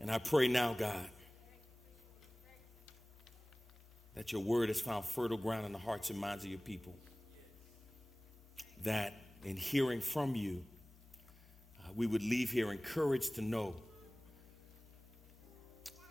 And I pray now, God, that your word has found fertile ground in the hearts and minds of your people. That in hearing from you, uh, we would leave here encouraged to know.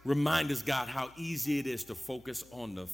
Remind us, God, how easy it is to focus on the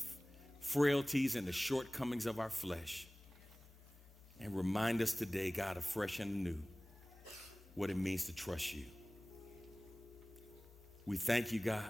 frailties and the shortcomings of our flesh. And remind us today, God, afresh and anew, what it means to trust you. We thank you, God.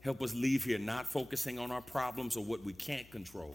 Help us leave here not focusing on our problems or what we can't control,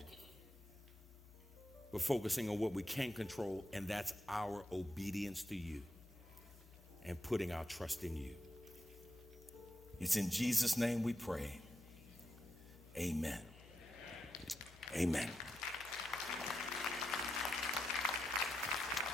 but focusing on what we can control, and that's our obedience to you and putting our trust in you. It's in Jesus' name we pray. Amen. Amen.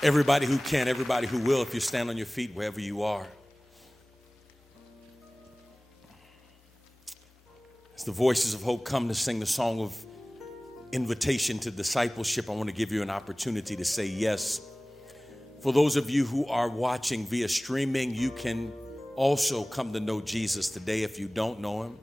Everybody who can, everybody who will, if you stand on your feet wherever you are. As the voices of hope come to sing the song of invitation to discipleship, I want to give you an opportunity to say yes. For those of you who are watching via streaming, you can also come to know Jesus today if you don't know him.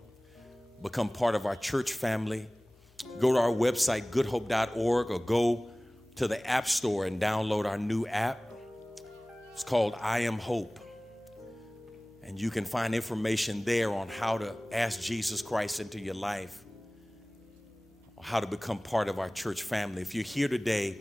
Become part of our church family. Go to our website, goodhope.org, or go to the App Store and download our new app. It's called I Am Hope. And you can find information there on how to ask Jesus Christ into your life, how to become part of our church family. If you're here today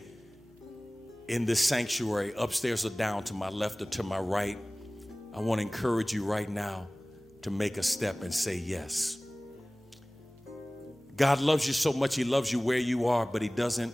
in this sanctuary, upstairs or down, to my left or to my right, I want to encourage you right now to make a step and say yes. God loves you so much, He loves you where you are, but He doesn't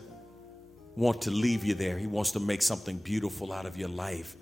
want to leave you there. He wants to make something beautiful out of your life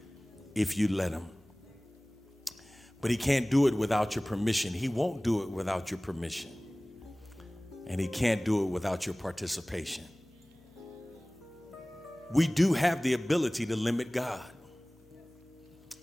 if you let Him. But He can't do it without your permission. He won't do it without your permission. And He can't do it without your participation. We do have the ability to limit God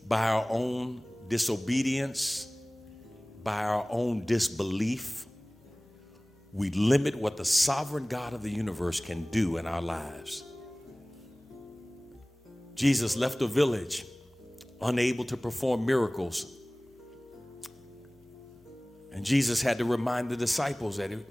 by our own disobedience, by our own disbelief. We limit what the sovereign God of the universe can do in our lives. Jesus left a village unable to perform miracles. And Jesus had to remind the disciples that it,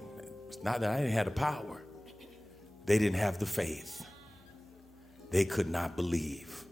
it's not that I didn't have the power, they didn't have the faith. They could not believe.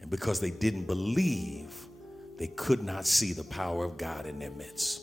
And because they didn't believe, they could not see the power of God in their midst.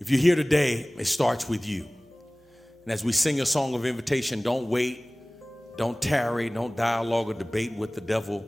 If you're here today, it starts with you. And as we sing a song of invitation, don't wait, don't tarry, don't dialogue or debate with the devil.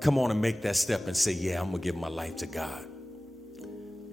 Come on and make that step and say, Yeah, I'm gonna give my life to God.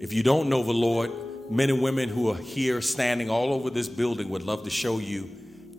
If you don't know the Lord, men and women who are here standing all over this building would love to show you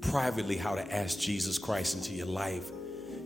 privately how to ask Jesus Christ into your life.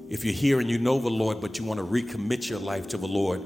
If you're here and you know the Lord, but you want to recommit your life to the Lord,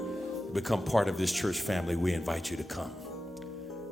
become part of this church family, we invite you to come.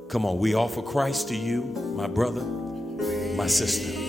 Come on, we offer Christ to you, my brother, my sister.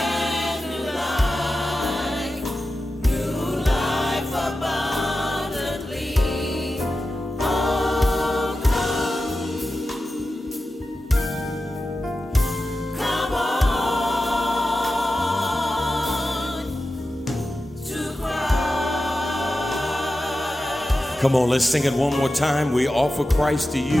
Come on, let's sing it one more time. We offer Christ to you,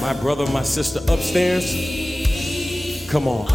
my brother, my sister upstairs. Come on.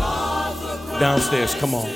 Downstairs, come on.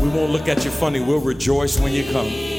We won't look at you funny. We'll rejoice when you come.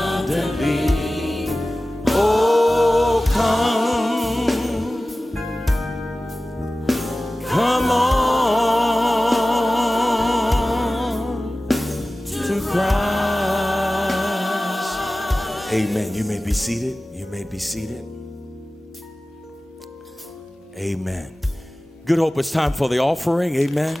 Good hope it's time for the offering. Amen.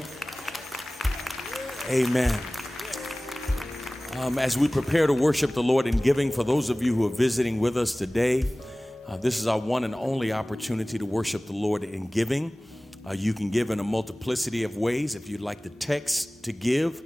Amen. Um, as we prepare to worship the Lord in giving, for those of you who are visiting with us today, uh, this is our one and only opportunity to worship the Lord in giving. Uh, you can give in a multiplicity of ways. If you'd like to text to give,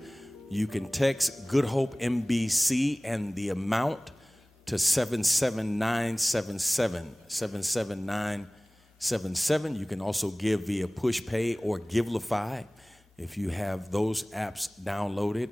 you can text Good Hope MBC and the amount to 77977. 77977. You can also give via PushPay or Givelify. If you have those apps downloaded,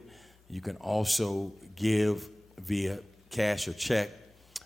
you can also give via cash or check.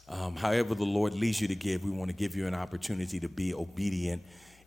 Um, however, the Lord leads you to give, we want to give you an opportunity to be obedient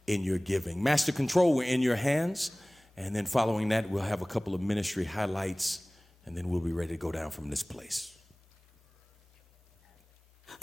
in your giving. Master control, we're in your hands. And then following that, we'll have a couple of ministry highlights, and then we'll be ready to go down from this place.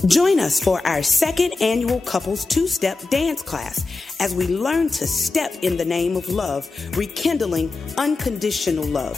Join us for our second annual Couples Two Step Dance Class as we learn to step in the name of love, rekindling unconditional love.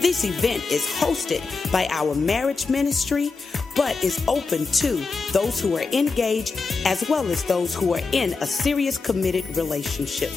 This event is hosted by our marriage ministry, but is open to those who are engaged as well as those who are in a serious committed relationship.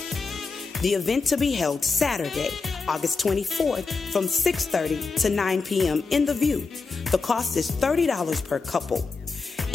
The event to be held Saturday, August 24th from 6:30 to 9 p.m. in the View. The cost is $30 per couple.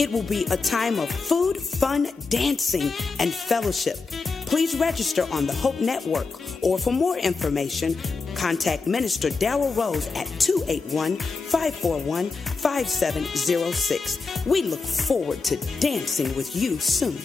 It will be a time of food, fun, dancing, and fellowship. Please register on the Hope Network, or for more information, contact Minister Daryl Rose at 281 541 5706. We look forward to dancing with you soon.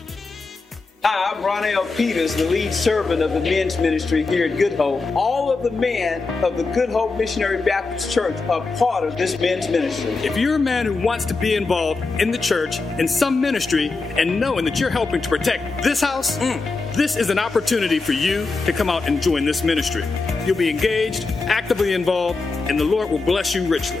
Hi, I'm Ron L. Peters, the lead servant of the men's ministry here at Good Hope. All of the men of the Good Hope Missionary Baptist Church are part of this men's ministry. If you're a man who wants to be involved in the church, in some ministry, and knowing that you're helping to protect this house, mm. this is an opportunity for you to come out and join this ministry. You'll be engaged, actively involved, and the Lord will bless you richly.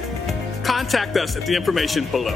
Contact us at the information below.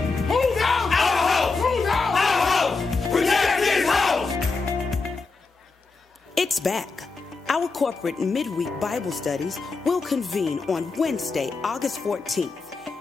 It's back. Our corporate midweek Bible studies will convene on Wednesday, August 14th.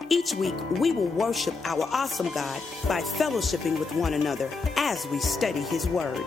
Each week, we will worship our awesome God by fellowshipping with one another as we study His Word.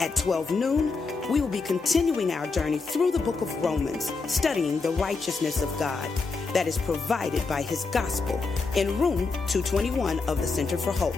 At 12 noon, we will be continuing our journey through the book of Romans, studying the righteousness of God that is provided by His gospel in room 221 of the Center for Hope.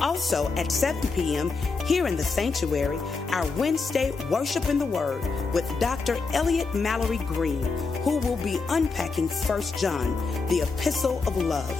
Also at 7 p.m., here in the sanctuary, our Wednesday Worship in the Word with Dr. Elliot Mallory Green, who will be unpacking 1 John, the epistle of love.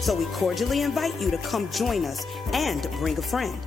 So we cordially invite you to come join us and bring a friend.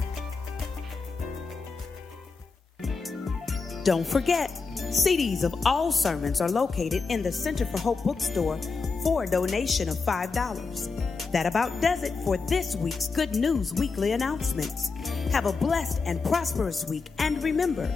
Don't forget, CDs of all sermons are located in the Center for Hope bookstore for a donation of $5. That about does it for this week's Good News Weekly announcements. Have a blessed and prosperous week, and remember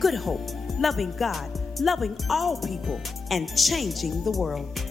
good hope, loving God, loving all people, and changing the world.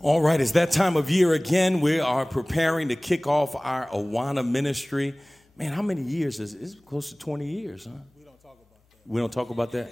All right, it's that time of year again. We are preparing to kick off our Awana ministry. Man, how many years is it? It's close to 20 years, huh? We don't talk about that. We don't talk about that?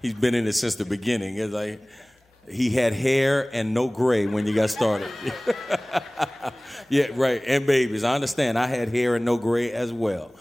He's been in it since the beginning. It's like he had hair and no gray when you got started. yeah, right. And babies. I understand. I had hair and no gray as well.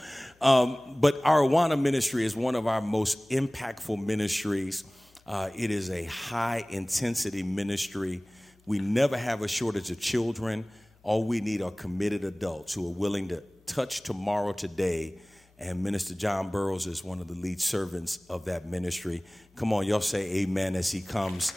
Um, but our Awana ministry is one of our most impactful ministries. Uh, it is a high intensity ministry. We never have a shortage of children. All we need are committed adults who are willing to touch tomorrow today. And Minister John Burroughs is one of the lead servants of that ministry. Come on, y'all say amen as he comes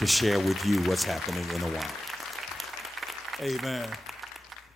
to share with you what's happening in Awana. Amen.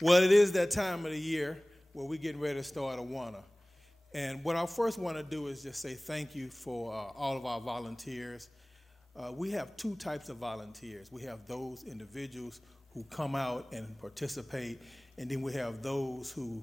Well, it is that time of the year where we're getting ready to start Awana. And what I first want to do is just say thank you for uh, all of our volunteers. Uh, we have two types of volunteers. We have those individuals who come out and participate, and then we have those who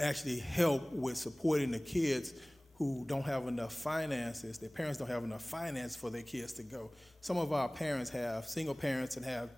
actually help with supporting the kids who don't have enough finances, their parents don't have enough finance for their kids to go. Some of our parents have single parents and have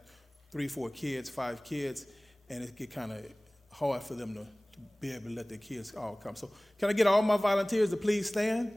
three, four kids, five kids, and it get kind of hard for them to, to be able to let their kids all come. So, can I get all my volunteers to please stand?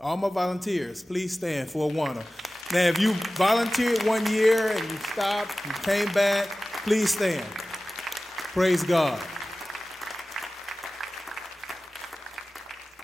All my volunteers, please stand for Awana. Now, if you volunteered one year and you stopped, you came back, please stand. Praise God.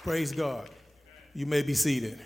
Praise God. You may be seated.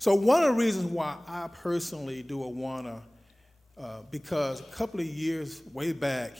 So, one of the reasons why I personally do Awana, uh, because a couple of years way back,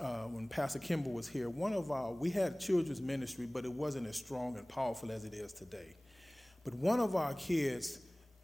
uh, when Pastor Kimball was here, one of our, we had children's ministry, but it wasn't as strong and powerful as it is today. But one of our kids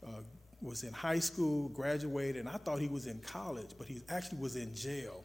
uh, was in high school, graduated, and I thought he was in college, but he actually was in jail.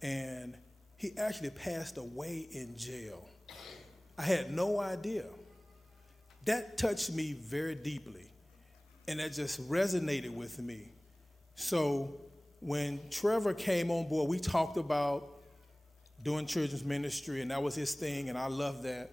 And he actually passed away in jail. I had no idea. That touched me very deeply, and that just resonated with me. So when Trevor came on board, we talked about doing children's ministry, and that was his thing, and I love that.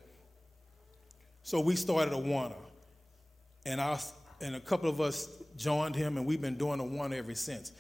So we started Awana, and I and a couple of us joined him, and we've been doing Awana ever since.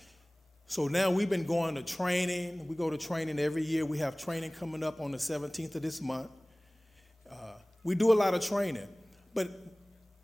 So now we've been going to training. We go to training every year. We have training coming up on the 17th of this month. Uh, we do a lot of training. But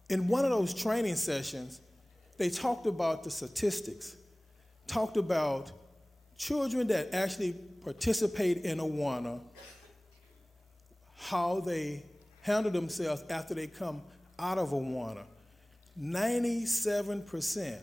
in one of those training sessions, they talked about the statistics, talked about children that actually participate in Awana, how they handle themselves after they come out of Awana. 97%,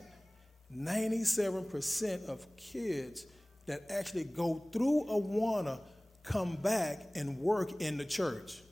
97% of kids that actually go through Awana come back and work in the church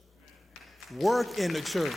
work in the church.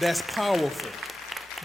That's powerful.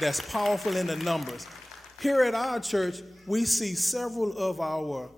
That's powerful in the numbers. Here at our church, we see several of our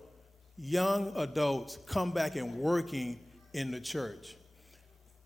young adults come back and working in the church.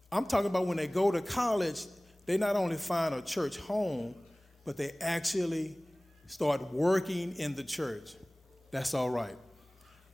I'm talking about when they go to college, they not only find a church home, but they actually start working in the church. That's all right.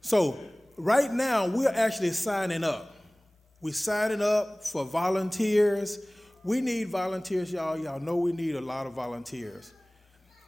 So, right now, we're actually signing up. We're signing up for volunteers. We need volunteers, y'all. Y'all know we need a lot of volunteers.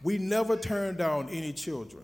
We never turn down any children.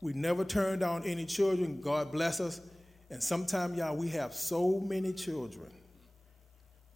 We never turn down any children. God bless us. And sometimes, y'all, we have so many children,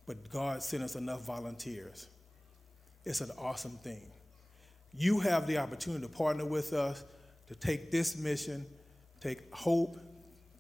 but God sent us enough volunteers. It's an awesome thing. You have the opportunity to partner with us to take this mission, take hope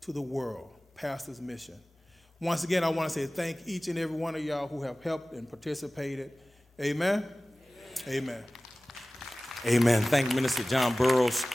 to the world, Pastor's mission. Once again, I want to say thank each and every one of y'all who have helped and participated. Amen. Amen. Amen. Thank Minister John Burroughs.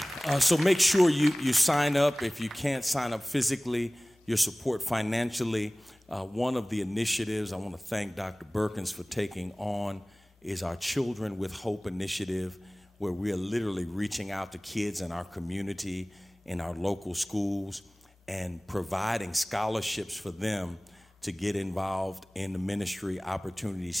Uh, so make sure you, you sign up. If you can't sign up physically, your support financially. Uh, one of the initiatives I want to thank Dr. Perkins for taking on is our Children with Hope initiative, where we are literally reaching out to kids in our community, in our local schools, and providing scholarships for them to get involved in the ministry opportunities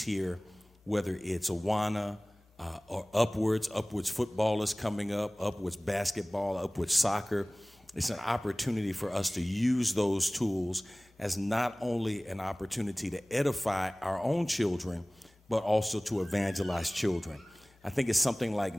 here, whether it's Awana, uh, or upwards. Upwards football is coming up, upwards basketball, upwards soccer. It's an opportunity for us to use those tools as not only an opportunity to edify our own children, but also to evangelize children. I think it's something like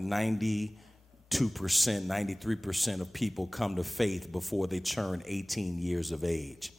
92%, 93% of people come to faith before they turn 18 years of age.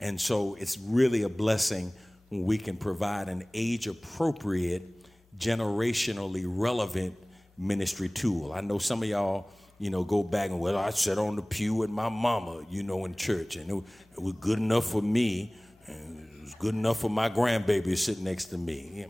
And so it's really a blessing when we can provide an age appropriate generationally relevant ministry tool. I know some of y'all, you know, go back and, well, I sat on the pew with my mama, you know, in church, and it, it was good enough for me, and it was good enough for my grandbaby sitting next to me.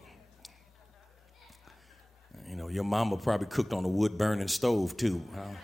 You know, your mama probably cooked on a wood burning stove, too. I don't,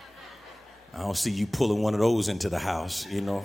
I don't see you pulling one of those into the house, you know.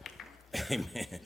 Amen.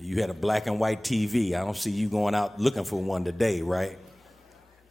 You had a black and white TV. I don't see you going out looking for one today, right?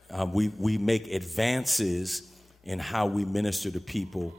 Uh, we, we make advances in how we minister to people.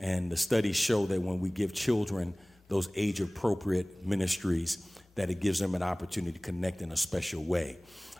And the studies show that when we give children those age appropriate ministries, that it gives them an opportunity to connect in a special way.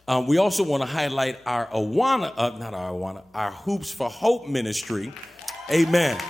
Um, we also want to highlight our Awana, uh, not our Awana, our Hoops for Hope ministry. Amen.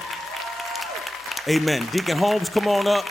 Amen. Deacon Holmes, come on up.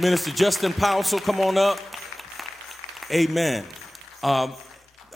Minister Justin Powell, come on up. Amen. Um,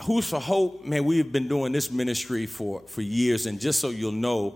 Hoops for Hope, man, we've been doing this ministry for, for years. And just so you'll know,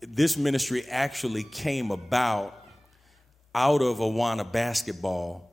this ministry actually came about out of Awana basketball.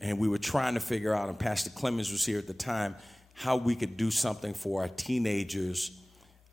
And we were trying to figure out, and Pastor Clemens was here at the time, how we could do something for our teenagers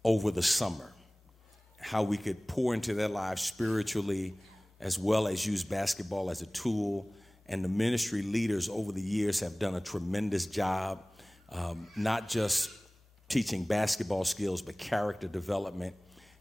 over the summer. How we could pour into their lives spiritually, as well as use basketball as a tool. And the ministry leaders over the years have done a tremendous job um, not just teaching basketball skills, but character development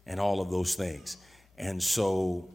and all of those things. And so,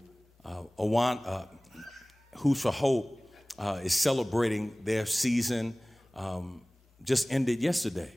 uh, Awan, uh, Hoops for Hope uh, is celebrating their season. Um, just ended yesterday.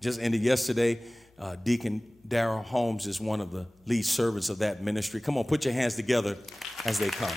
Just ended yesterday. Uh, Deacon Darrell Holmes is one of the lead servants of that ministry. Come on, put your hands together as they come.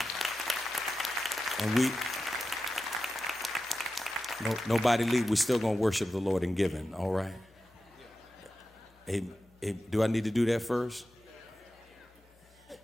And we, no, nobody leave. We're still going to worship the Lord in giving, all right? Hey, hey, do I need to do that first?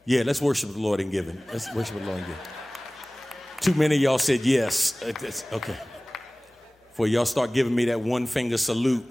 Yeah, let's worship the Lord in giving. Let's worship the Lord in giving. Too many of y'all said yes. Okay. For y'all start giving me that one finger salute.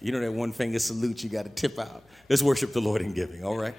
You know that one finger salute you got to tip out. Let's worship the Lord in giving, all right?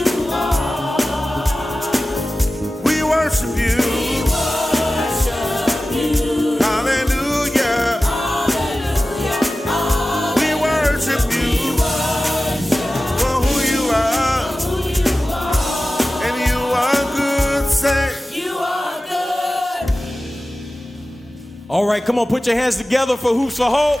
Right, come on, put your hands together for Hoops for Hope.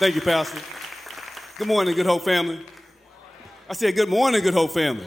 Thank you, Pastor. Good morning, Good Hope family. I said, Good morning, Good Hope family.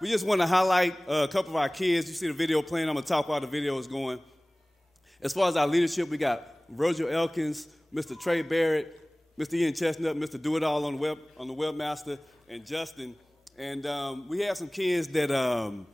We just want to highlight a couple of our kids. You see the video playing. I'm going to talk while the video is going. As far as our leadership, we got Virgil Elkins, Mr. Trey Barrett, Mr. Ian Chestnut, Mr. Do It All on the web on the webmaster, and Justin. And um, we have some kids that um,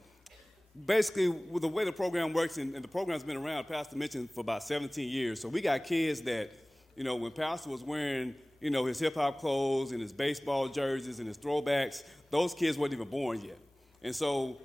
basically, with the way the program works, and, and the program's been around, Pastor mentioned, for about 17 years. So we got kids that, you know, when Pastor was wearing, you know, his hip hop clothes and his baseball jerseys and his throwbacks, those kids weren't even born yet. And so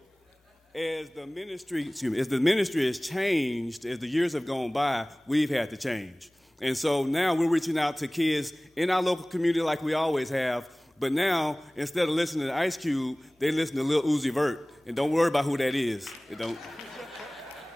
as the ministry, excuse me, as the ministry has changed, as the years have gone by, we've had to change. And so now we're reaching out to kids in our local community like we always have. But now, instead of listening to Ice Cube, they listen to Lil Uzi Vert. And don't worry about who that is. It don't.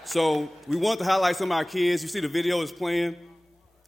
So we want to highlight some of our kids. You see the video is playing.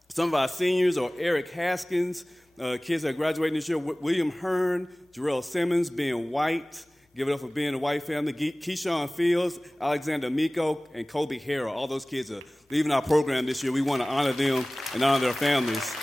Some of our seniors are Eric Haskins, uh, kids that are graduating this year, Wi- William Hearn, Jarrell Simmons, Ben White, give it up for being a white family, Ge- Keyshawn Fields, Alexander Miko, and Kobe Harrell. All those kids are leaving our program this year. We want to honor them and honor their families.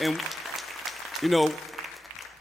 And, you know,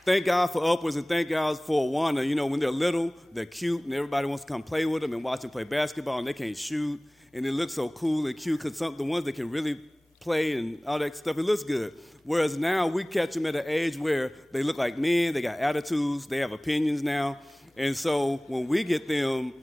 thank God for Upwards and thank God for Awana. You know, when they're little, they're cute and everybody wants to come play with them and watch them play basketball and they can't shoot. And it looks so cool and cute because the ones that can really play and all that stuff, it looks good. Whereas now we catch them at an age where they look like men, they got attitudes, they have opinions now. And so when we get them,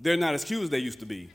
they're not as cute as they used to be.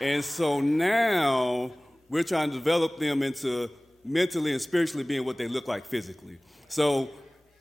And so now we're trying to develop them into mentally and spiritually being what they look like physically. So,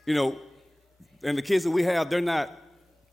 you know, and the kids that we have, they're not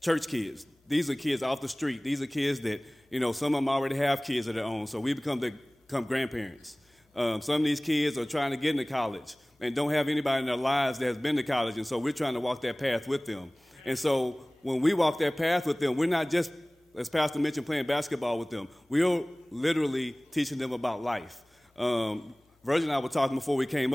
church kids. These are kids off the street. These are kids that, you know, some of them already have kids of their own. So we become the become grandparents. Um, some of these kids are trying to get into college and don't have anybody in their lives that has been to college. And so we're trying to walk that path with them. And so when we walk that path with them, we're not just, as Pastor mentioned, playing basketball with them. We're literally teaching them about life. Um, Virgil and I were talking before we came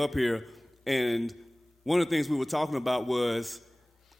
up here, and one of the things we were talking about was,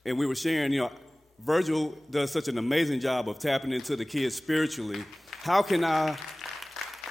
and we were sharing, you know, Virgil does such an amazing job of tapping into the kids spiritually. How can I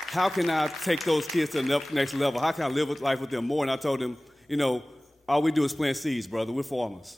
how can I take those kids to the next level? How can I live life with them more? And I told him, you know, all we do is plant seeds, brother. We're farmers.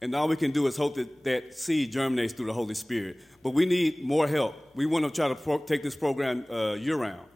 And all we can do is hope that that seed germinates through the Holy Spirit. But we need more help. We want to try to pro- take this program uh, year round.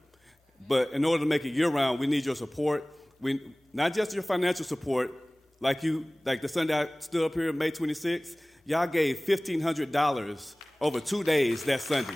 But in order to make it year round, we need your support. We, not just your financial support, like you, like the Sunday I stood up here May 26th, y'all gave $1,500 over two days that Sunday.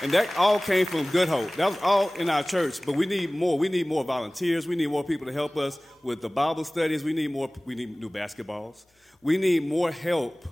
And that all came from Good Hope. That was all in our church, but we need more. We need more volunteers. We need more people to help us with the Bible studies. We need more. We need new basketballs. We need more help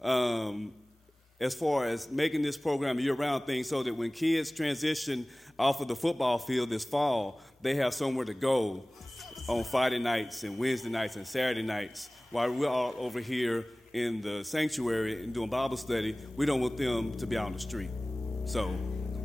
um, as far as making this program a year-round thing, so that when kids transition off of the football field this fall, they have somewhere to go on Friday nights and Wednesday nights and Saturday nights while we're all over here in the sanctuary and doing Bible study. We don't want them to be out on the street. So,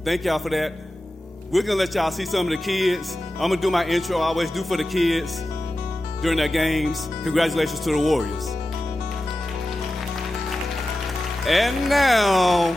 thank y'all for that. We're gonna let y'all see some of the kids. I'm gonna do my intro I always do for the kids during their games. Congratulations to the Warriors. And now,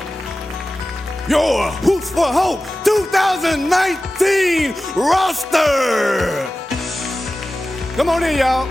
your Hoops for Hope 2019 roster. Come on in, y'all.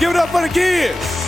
Give it up for the kids.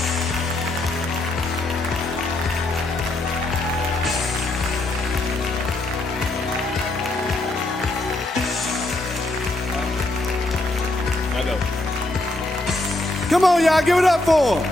Come on, y'all, give it up for them.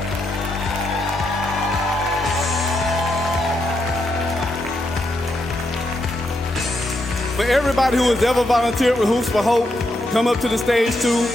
For everybody who has ever volunteered with Hoops for Hope, come up to the stage too.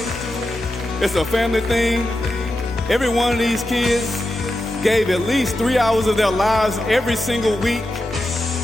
It's a family thing. Every one of these kids gave at least three hours of their lives every single week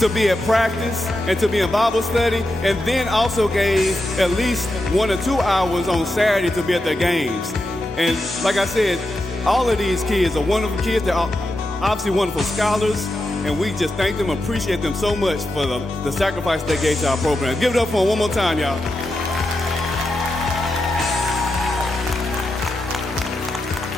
to be at practice and to be in Bible study, and then also gave at least one or two hours on Saturday to be at their games. And like I said, all of these kids are wonderful kids. They're obviously wonderful scholars, and we just thank them, appreciate them so much for the, the sacrifice they gave to our program. Give it up for them one more time, y'all.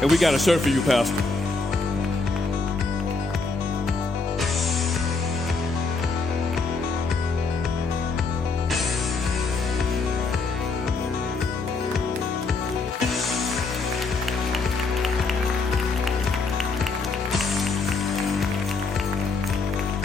And we got a shirt for you, Pastor.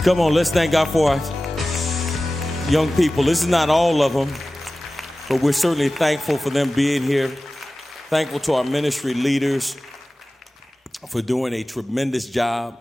Come on, let's thank God for our young people. This is not all of them, but we're certainly thankful for them being here. Thankful to our ministry leaders for doing a tremendous job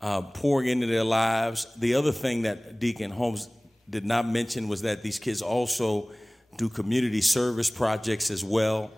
uh, pouring into their lives. The other thing that Deacon Holmes did not mention was that these kids also do community service projects as well.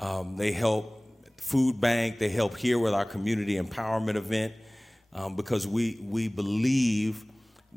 Um, they help food bank, they help here with our community empowerment event um, because we, we believe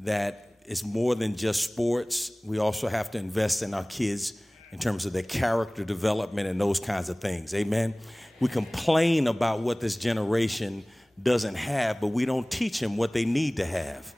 that it's more than just sports. We also have to invest in our kids in terms of their character development and those kinds of things. Amen. We complain about what this generation doesn't have, but we don't teach them what they need to have.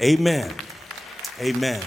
Amen. Amen.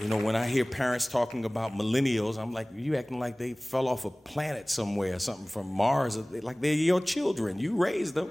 You know, when I hear parents talking about millennials, I'm like, you acting like they fell off a planet somewhere, or something from Mars, like they're your children. You raised them.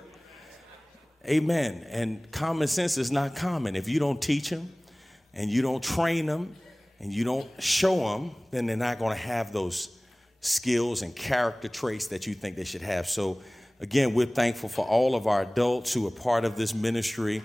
Amen. And common sense is not common. If you don't teach them and you don't train them and you don't show them, then they're not going to have those skills and character traits that you think they should have. So, again, we're thankful for all of our adults who are part of this ministry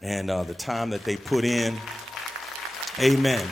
and uh, the time that they put in. Amen.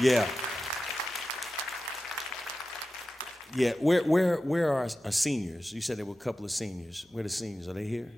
Yeah. Yeah, where, where, where are our seniors? You said there were a couple of seniors. Where are the seniors? Are they here?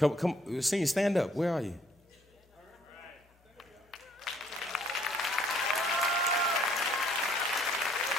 Come, come, senior, stand up. Where are you?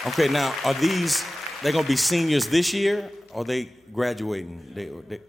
Okay, now are these they're gonna be seniors this year, or they graduating? They, they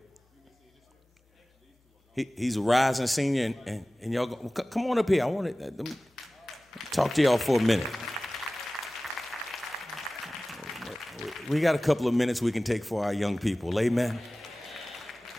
he, he's a rising senior, and, and, and y'all go, come on up here. I want to uh, talk to y'all for a minute. We got a couple of minutes we can take for our young people. Amen.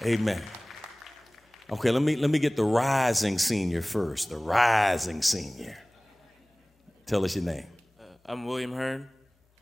Amen. Okay, let me let me get the rising senior first. The rising senior. Tell us your name. Uh, I'm William Hearn.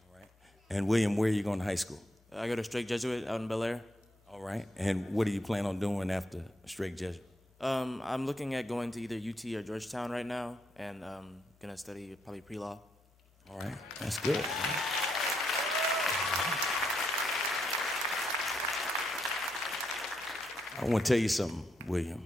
All right. And William, where are you going to high school? I go to Strake Jesuit out in Bellaire. All right. And what do you plan on doing after Strake Jesuit? Um, I'm looking at going to either UT or Georgetown right now, and I'm um, gonna study probably pre-law. All right, that's good. I want to tell you something, William.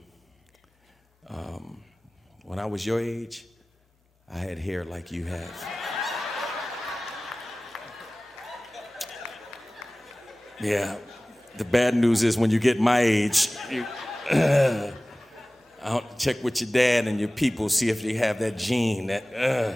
Um, when I was your age, I had hair like you have. yeah, the bad news is when you get my age, you, uh, I'll check with your dad and your people, see if they have that gene, that, uh,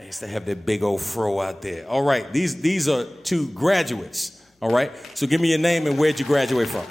I used to have that big old fro out there. All right, these, these are two graduates, all right? So give me your name and where'd you graduate from?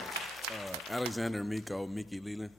Alexander Miko, Mickey Leland,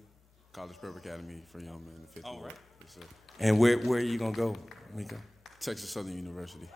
College Prep Academy for Young Men. Fifth All right. Yes, and where, where are you going to go, Miko? Texas Southern University.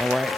All right.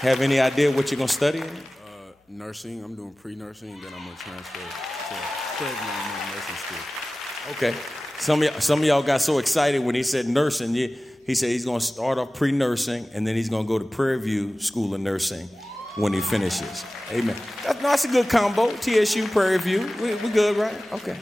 Have any idea what you're going to study? Uh, nursing. I'm doing pre-nursing, then I'm going to transfer to Fredman Nursing School. Okay. Some of, y'all, some of y'all got so excited when he said nursing. He said he's going to start off pre-nursing, and then he's going to go to Prairie View School of Nursing when he finishes. Amen. That's, that's a good combo. TSU, Prairie View. We, we good, right? Okay.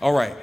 All right.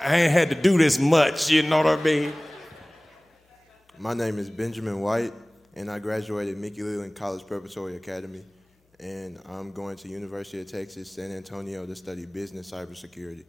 I ain't had to do this much, you know what I mean? My name is Benjamin White, and I graduated Mickey Leland College Preparatory Academy, and I'm going to University of Texas, San Antonio to study business cybersecurity.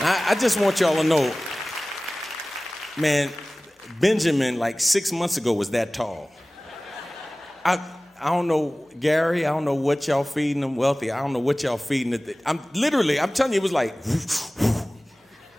I, I just want y'all to know man, Benjamin, like six months ago, was that tall. I, I don't know, Gary. I don't know what y'all feeding them. Wealthy. I don't know what y'all feeding it. I'm literally. I'm telling you, it was like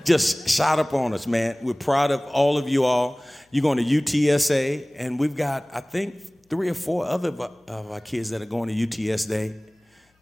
just shot up on us, man. We're proud of all of you all. You're going to UTSA, and we've got, I think, three or four other of our kids that are going to UTSA.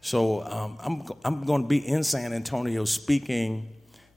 So um, I'm I'm going to be in San Antonio speaking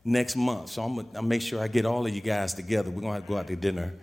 next month. So I'm gonna make sure I get all of you guys together. We're gonna have to go out to dinner.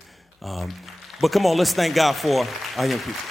Um, but come on, let's thank God for our young people.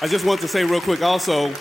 I just want to say real quick also,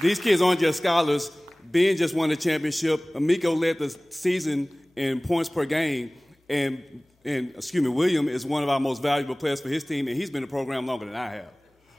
these kids aren't just scholars. Ben just won the championship. Amico led the season in points per game. And, and excuse me, William is one of our most valuable players for his team, and he's been in the program longer than I have.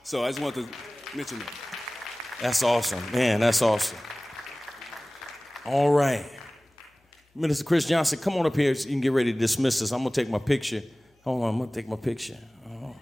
So I just want to mention that. That's awesome. Man, that's awesome. All right. Minister Chris Johnson, come on up here so you can get ready to dismiss us. I'm going to take my picture. Hold on, I'm going to take my picture. Oh.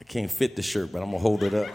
I can't fit the shirt, but I'm going to hold it up.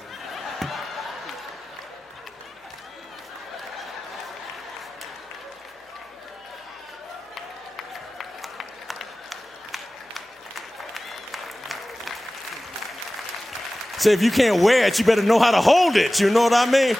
Say, if you can't wear it, you better know how to hold it. You know what I mean?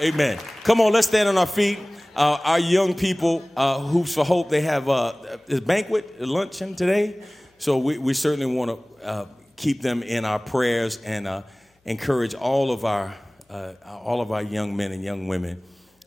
Amen. Come on, let's stand on our feet. Uh, our young people, uh, Hoops for Hope, they have uh, a banquet, a luncheon today. So we, we certainly want to uh, keep them in our prayers and uh, encourage all of our uh, all of our young men and young women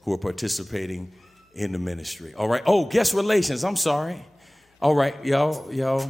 who are participating in the ministry. All right. Oh, guest relations. I'm sorry. All right, y'all, y'all.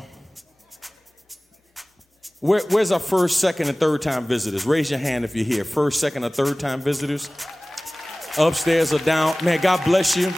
Where, where's our first, second, and third time visitors? Raise your hand if you're here. First, second, or third time visitors upstairs or down. Man, God bless you.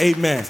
Amen.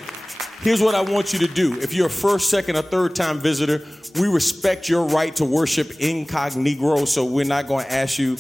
Here's what I want you to do. If you're a first, second, or third time visitor, we respect your right to worship incognito, so we're not going to ask you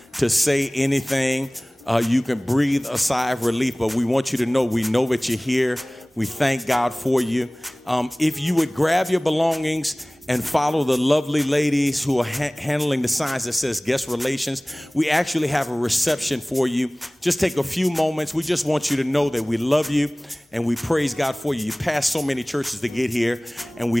to say anything. Uh, you can breathe a sigh of relief, but we want you to know we know that you're here. We thank God for you. Um, if you would grab your belongings and follow the lovely ladies who are ha- handling the signs that says guest relations. We actually have a reception for you. Just take a few moments. We just want you to know that we love you and we praise God for you. You passed so many churches to get here and we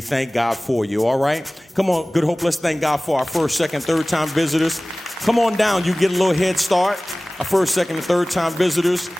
thank God for you. All right? Come on, Good Hope. Let's thank God for our first, second, third time visitors. Come on down. You get a little head start. Our first, second, and third time visitors.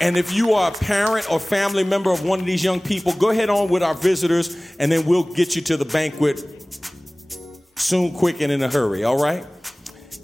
And if you are a parent or family member of one of these young people, go ahead on with our visitors and then we'll get you to the banquet soon, quick, and in a hurry. All right?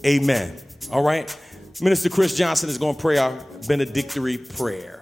Amen. All right? Minister Chris Johnson is going to pray our benedictory prayer.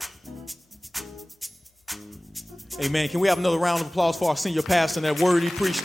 Amen. Can we have another round of applause for our senior pastor and that word he preached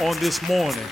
on this morning?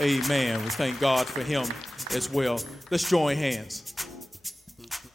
Amen. We thank God for him as well. Let's join hands.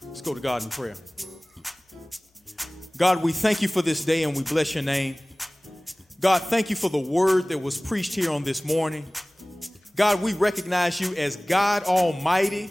Let's go to God in prayer. God, we thank you for this day and we bless your name. God, thank you for the word that was preached here on this morning. God, we recognize you as God Almighty.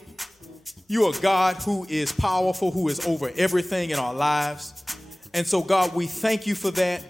You are God who is powerful, who is over everything in our lives. And so, God, we thank you for that.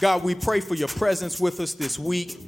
God, we pray for your presence with us this week.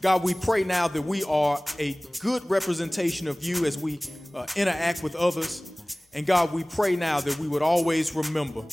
God, we pray now that we are a good representation of you as we uh, interact with others. And God, we pray now that we would always remember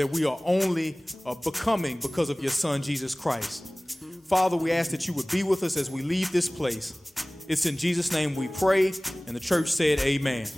that we are only uh, becoming because of your Son, Jesus Christ. Father, we ask that you would be with us as we leave this place. It's in Jesus' name we pray, and the church said, Amen.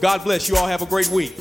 God bless you all. Have a great week.